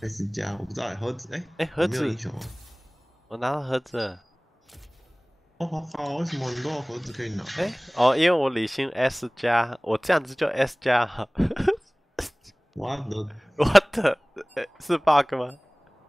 ？S 加，我不知道哎，盒子哎哎盒子我拿到盒子了。哦，好好，为什么很多的盒子可以拿？哎，哦，因为我理性 S 加，我这样子就 S 加好。我的我的呃是 bug 吗？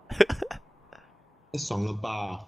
太爽了吧！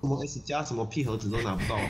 什么 S 加什么屁盒子都拿不到啊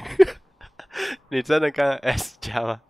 你真的刚刚 S 加吗？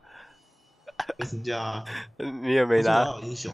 ！S 加 你也没拿。有英雄，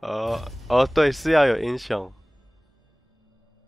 哦哦，对，是要有英雄。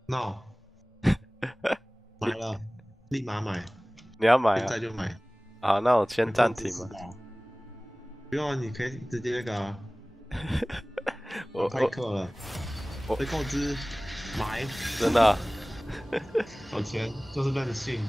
no，买了，立马买，你要买啊？现在就买。好，那我先暂停嘛。不用啊，你可以直接那个 我我课了，我被告知买，真的啊、有钱就是任性。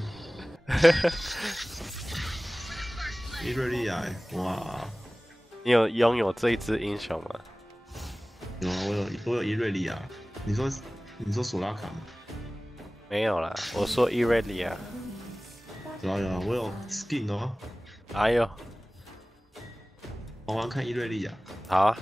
伊瑞利亚，哇，你有拥有这一只英雄吗？有啊，我有我有伊瑞利亚。你说你说索拉卡吗？没有啦，我说伊瑞利亚。有啊有啊，我有 skin 哦。哎呦，我玩看伊瑞利亚，好啊，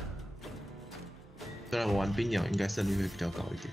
虽然我玩冰鸟应该胜率会比较高一点。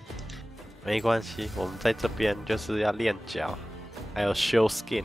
没关系，我们在这边就是要练脚，还有修 skin。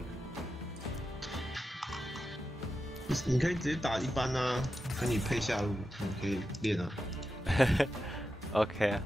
你你可以直接打一般啊，跟你配下路，你可以练啊。OK 啊。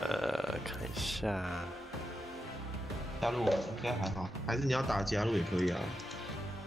呃，看一下，加入应该还好，还是你要打加入也可以啊。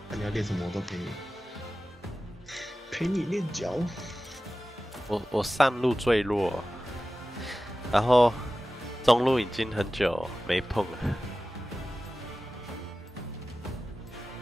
看你要练什么我都可以。陪你练脚。我我上路最弱，然后中路已经很久没碰了，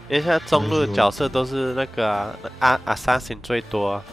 因为现在中路的角色都是那个啊，阿阿萨辛最多啊，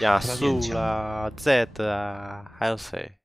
亚素啦、Zed 啊，还有谁？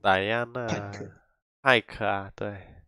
莱安娜艾克啊，对，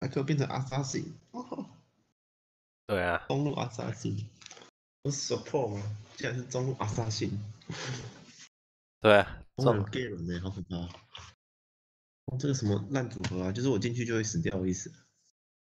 艾克变成阿萨辛，对啊，中路阿萨辛。不是 support 吗？竟然是中路阿萨辛，对啊，中路 gay 人呢，好可怕。哦，这个什么烂组合啊？就是我进去就会死掉的意思。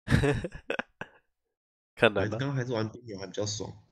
可能呢，还是刚刚还是玩冰鸟还比较爽，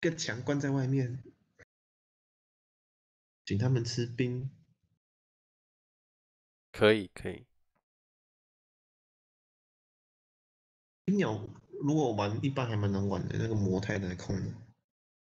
一个墙关在外面，请他们吃冰。可以可以，冰鸟如果玩一般还蛮难玩的，那个魔太难控了。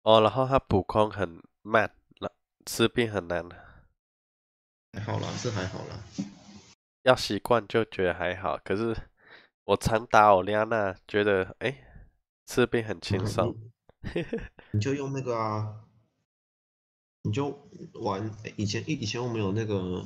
哦，然后它补空很慢，那吃冰很难，还好啦，是还好啦。要习惯就觉得还好。可是我常打欧利亚娜，觉得哎，吃兵很轻松。你就用那个啊，你就玩以前以前我们有那个，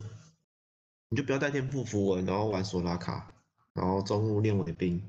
你就不要带天赋符文，然后玩索拉卡，然后中路练尾兵。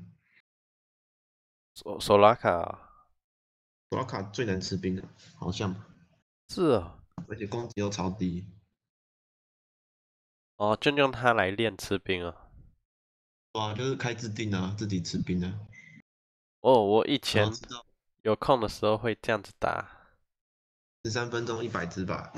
索索拉卡啊索拉卡最难吃兵的，好像，是哦，而且攻击又超低。哦，就用它来练吃兵啊。哇，就是开自定啊，自己吃兵啊。哦，我以前有空的时候会这样子打。十三分钟一百只吧，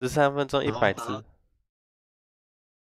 十三分钟一百只然后，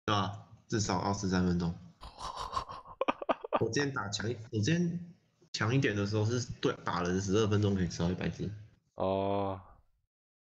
对吧？至少二十三分钟。我今天打强一，我今天强一点的时候是对打人十二分钟可以吃到一百只，哦，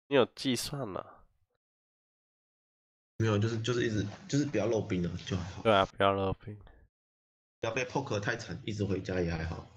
你有计算了？没有，就是就是一直就是不要漏兵了就还好，对啊，不要漏兵。不要被 poke 太惨，一直回家也还好。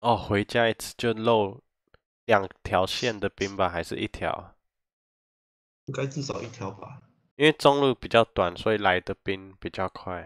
哦，回家一次就漏两条线的兵吧，还是一条？应该至少一条吧。因为中路比较短，所以来的兵比较快。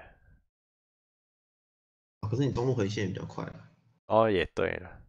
啊可是你中路回线也比较快啊，哦，也对了，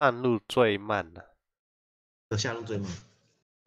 上路最慢了，那下路最慢，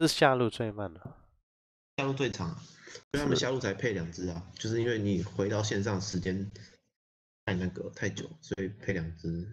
是下路最慢了。下路最长啊，所以他们下路才配两只啊，就是因为你回到线上时间太那个太久，所以配两只。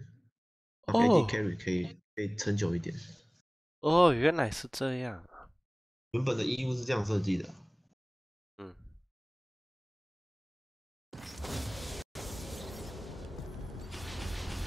啊哦 AD carry 可以可以撑久一点。哦，原来是这样啊。原本的义务是这样设计的，嗯，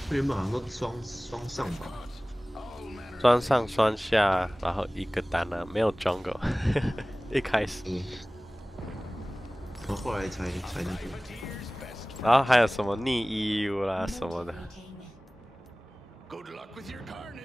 原本好像都双双上吧。双上双下，然后一个单啊，没有 jungle。一开始，嗯，然后后来才才那个。然后还有什么逆 EU 啦什么的。Good luck with your carnage.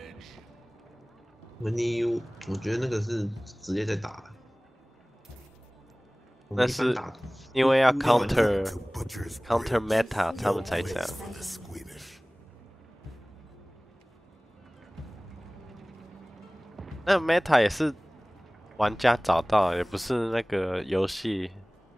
文尼 U，我觉得那个是直接在打那是因为要 counter counter meta，他们才这样.那 meta 也是玩家找到，也不是那个游戏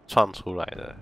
创出来的。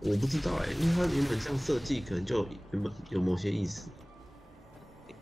我不知道哎、因为它原本这样设计，可能就有原本有某些意思。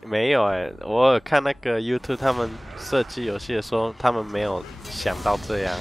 没有哎、我有看那个 YouTube 他们设计游戏的时候，他们没有想到这样。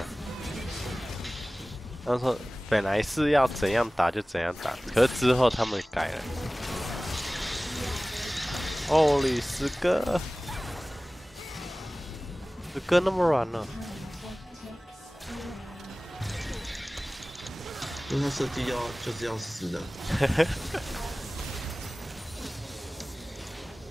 他们说本来是要怎样打就怎样打，可是之后他们改了。哦，李斯哥，这哥那么软呢、因为他设计要就是要死的。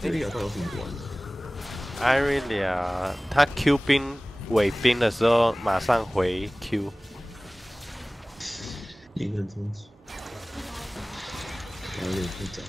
这里有什么玩的？艾瑞利亚他 Q 兵尾兵的时候马上回 Q，有点复杂。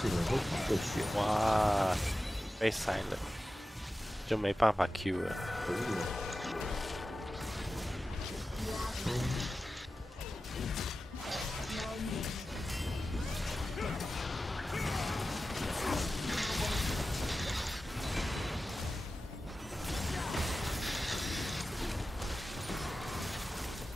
是的，会跑过去啊。哇，被塞了，就没办法 Q 了。可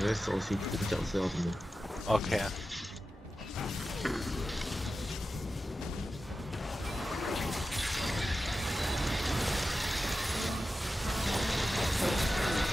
我在熟悉这个角色要怎么 OK 啊。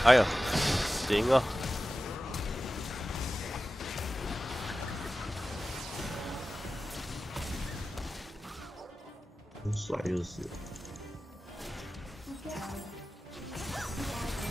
哎呦，行啊。很甩就是了。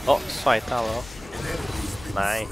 哦，帅到了哦，nice。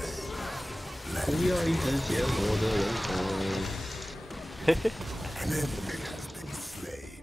不要一直捡我的人头。An enemy has been slain.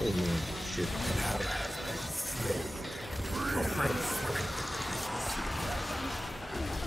哦 no shit！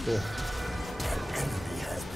哦，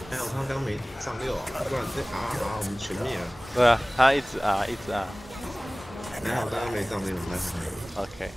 还好他刚没上六啊，不然这啊啊我们全灭了。对啊，他一直啊，一直啊。还好他刚没上六，还好还好。OK，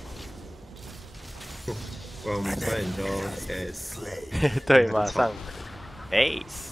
我们差点就 S。对，马上 Ace。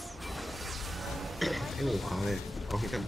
哎我 R 嘞，我可以干嘛？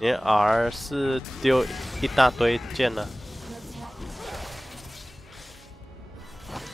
你的 R 是丢一大堆剑呢、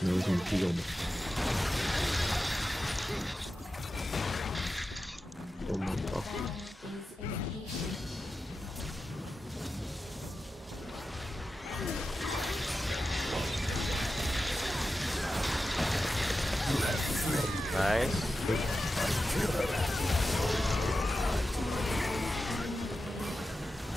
你有什么屁用吗？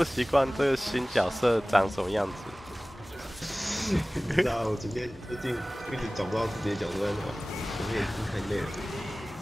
不习惯这个新角色长什么样子。你知道我今天最近一直找不到自己的角色在哪里，我们也是太累了。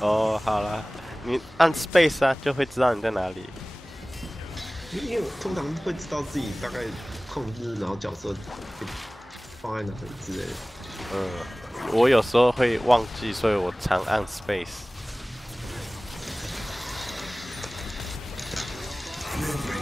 哦，好了，你按 space 啊，就会知道你在哪里。因为我通常会知道自己大概控制，然后角色放在哪里之类的。嗯，我有时候会忘记，所以我常按 space。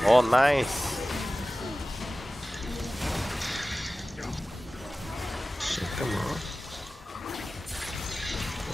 哦、nice，想干嘛？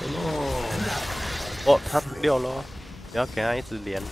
哦哦，他六咯，你要给他一直连。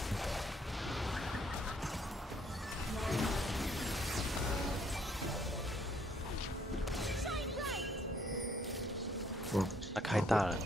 哦，他开大了。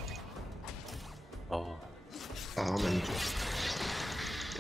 哦，打到蛮久。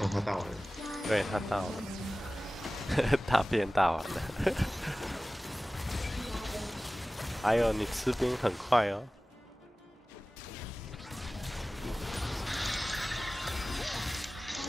哦，他打完了。对他到了，他变大完了。还有，你吃兵很快哦。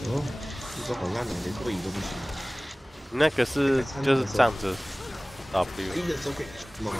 哦，这招好烂哦，连对影都不行。那个是就是这样子 W，一的时候可以出吗？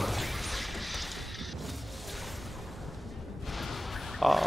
啊，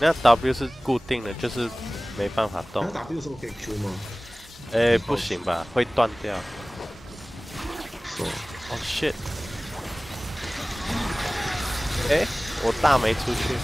那 W 是固定的，就是没办法动然后。W 的时候可以 Q 吗？哎、不行吧，会断掉。哦、shit！哎、我大没出去。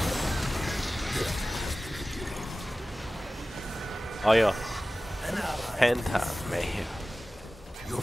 哎呦，Penta 没有。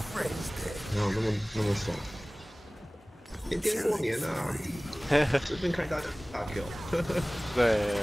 哪有那么那么爽？天天过年啊，随便开大大 Q。对，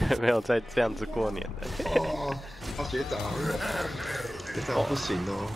没有再这样子过年的。哦，啊学长，学长不行哦。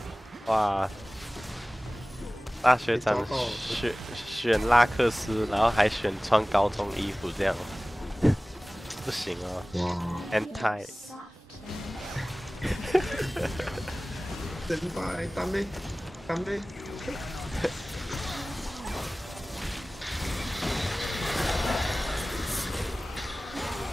哇，大学长被抓到了选选拉克斯，然后还选穿高中衣服这样，不行哦哇， ，anti。先輩ダメダメ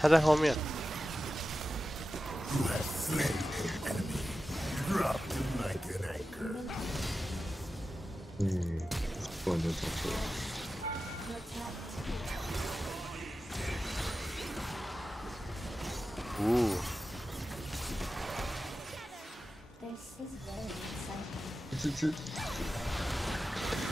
他在后面。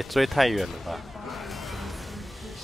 也追太远了吧？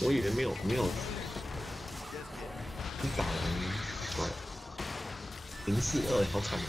我以为没有没有，一打完，哇，零四二好惨啊！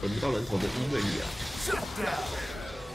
轮不到人头的音乐里啊！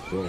哦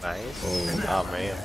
，nice，nice 哦，啊，没有。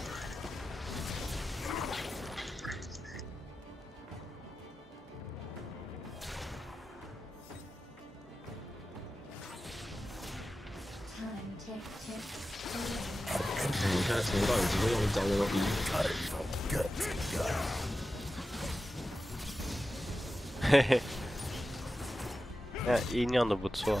音量的不错。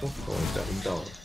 哦，我讲晕到了。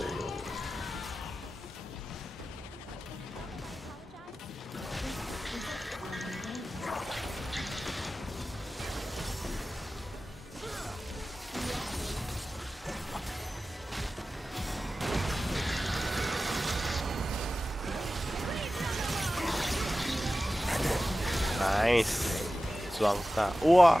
哇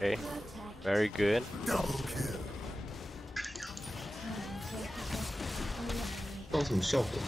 ！Okay，very good。Double kill. 到什么效果？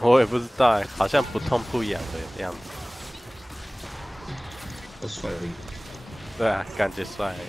我也不知道哎，好像不痛不痒的样子。我帅而已。对啊，感觉帅而已。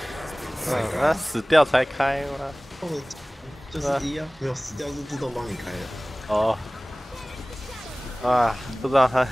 嗯，啊死掉才开吗？哦，就是一啊，没有死掉是自动帮你开的。哦，啊，不知道他，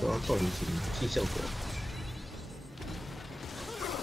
我要靠引擎替效果。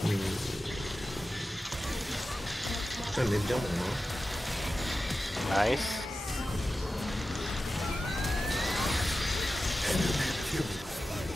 嗯，这没比较猛吗？nice，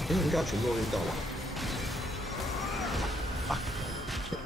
应该全部都遇到吧？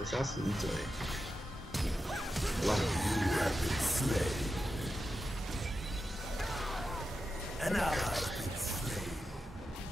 杀死一嘴。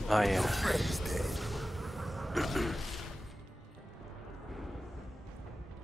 哎呀！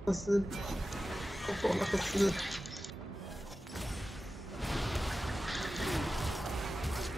那是，告诉我那个是。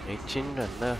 没惊人呢。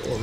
我、oh,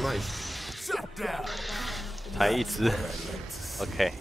才一只，OK，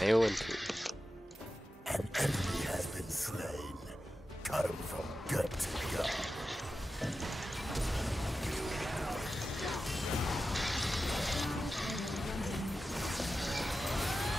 没有问题。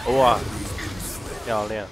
哇，漂亮！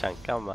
想干嘛？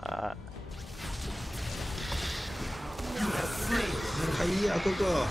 哎呀，哥哥，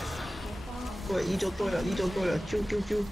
对，一就对了，一就对了，啾啾啾！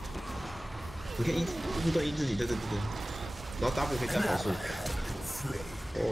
你看一不对一自己，对对对对，然后 W 可以加跑速。哦，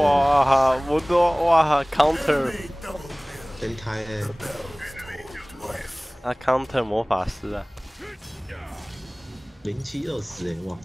哇，蒙多哇，counter，Double 变态哎.他 counter 魔法师啊，零七二十哎，哇，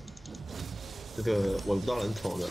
这个稳不到人头的，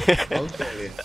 好可怜。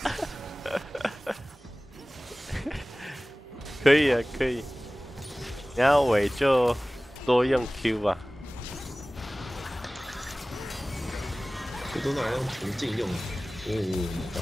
可以啊，可以。然后尾就多用 Q 吧，这都拿来用途径用的。哦，知道。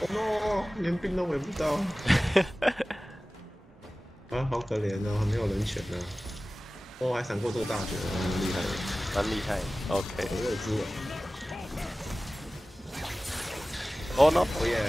哦 no，连兵都围不到。啊，好可怜哦，没有人选呢。哦，还闪过这个大绝，蛮厉害的。蛮厉害。OK，我有滋味。哦 no，哦耶！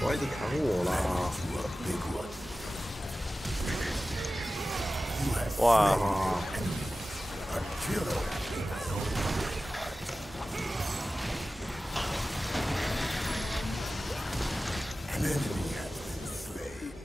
我一直砍我啦！哇，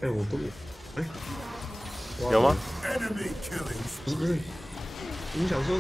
哎，我不，哎，有吗？不是不是，你想说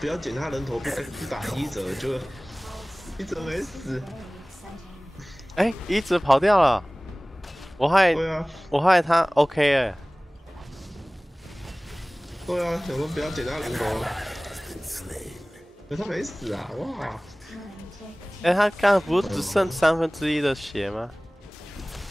不要捡他人头，不不打一折就一折没死。哎，一直跑掉了，我害对啊，我害他 OK 哎，对啊，想说不要捡他人头.可他没死啊！哇，哎、他刚刚不是只剩三分之一的血吗？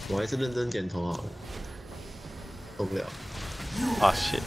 我还是认真点头好了，受不了，啊！血，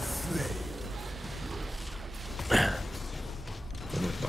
我靠！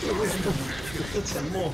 这为什么？沉默。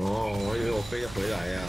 哦，我以为我飞回来呀。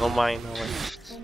哦，我的天，我的天，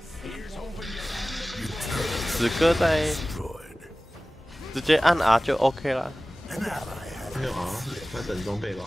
死哥在直接按 R 就 OK 了。没有啊在等装备吧？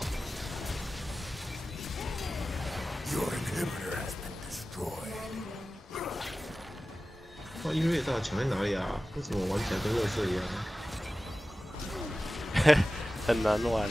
音乐到底前面哪里啊？为什么完玩起来跟热刺一样？很难玩啊。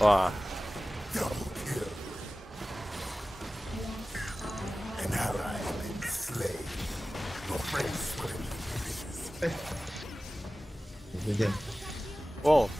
Wow. Double kill. An ally has been slain. Your friends will be. Whoa.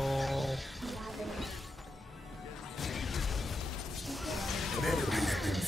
Oh.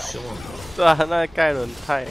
凶啊！对啊，那个盖伦太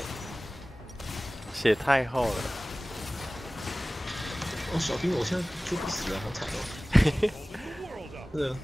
血太厚了。哦，小兵，我现在就不死了，好惨哦！是啊，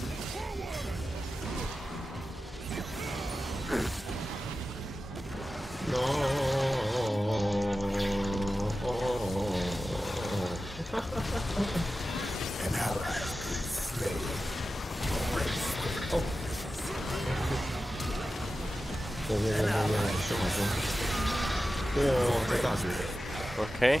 ok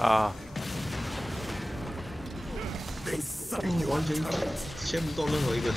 啊。完全牵不动任何一个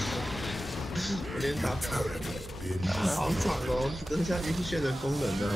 有点 打不了好惨哦增加晕眩的功能呢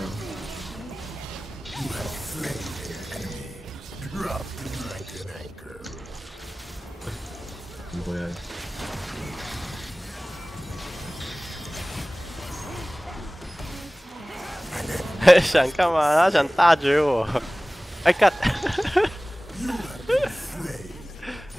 想干嘛？他想大绝我。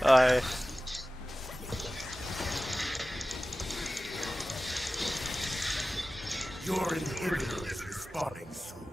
哎，Your inhibitor is respawning soon.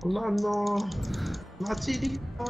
好烂哦，垃圾地啊！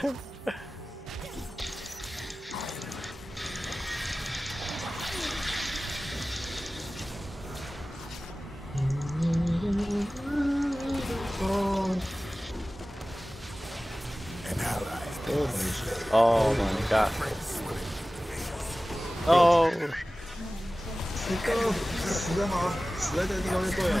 死得好，死在这个地方就对了。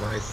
Nice。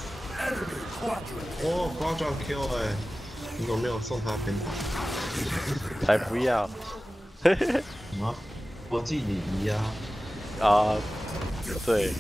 哦，Quadra kill 哎、你怎么没有送他偏塔？才不要。什么？国际礼仪啊？啊，对，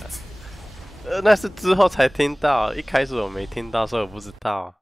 呃，那是之后才听到，一开始我没听到，所以我不知道。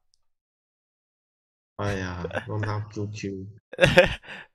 哎呀，让他 QQ。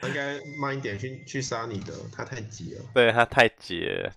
他应该慢一点去去杀你的，他太急了。对他太急了，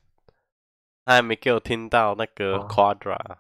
他还没给我听到那个哦 Quadra。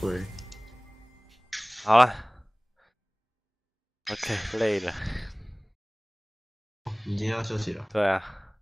对，好了，OK，累了。你今天要休息了。对啊，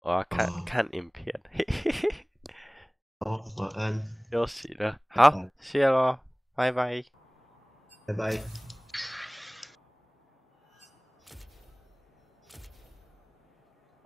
我要看、哦看影片，嘿嘿嘿，好，晚安，休息了。好拜，谢喽，拜拜。拜拜。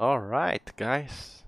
All right, guys.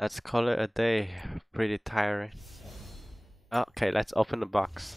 Let's call it a day. Pretty tiring. Okay, let's open the box.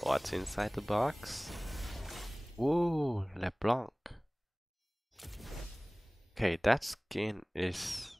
What's inside the box? Ooh, LeBlanc. Okay, that skin is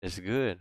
is good.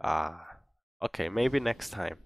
Ah, okay, maybe next time.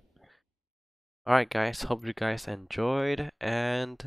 Alright guys, hope you guys enjoyed and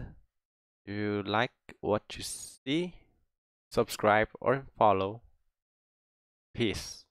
if you like what you see, subscribe or follow. Peace.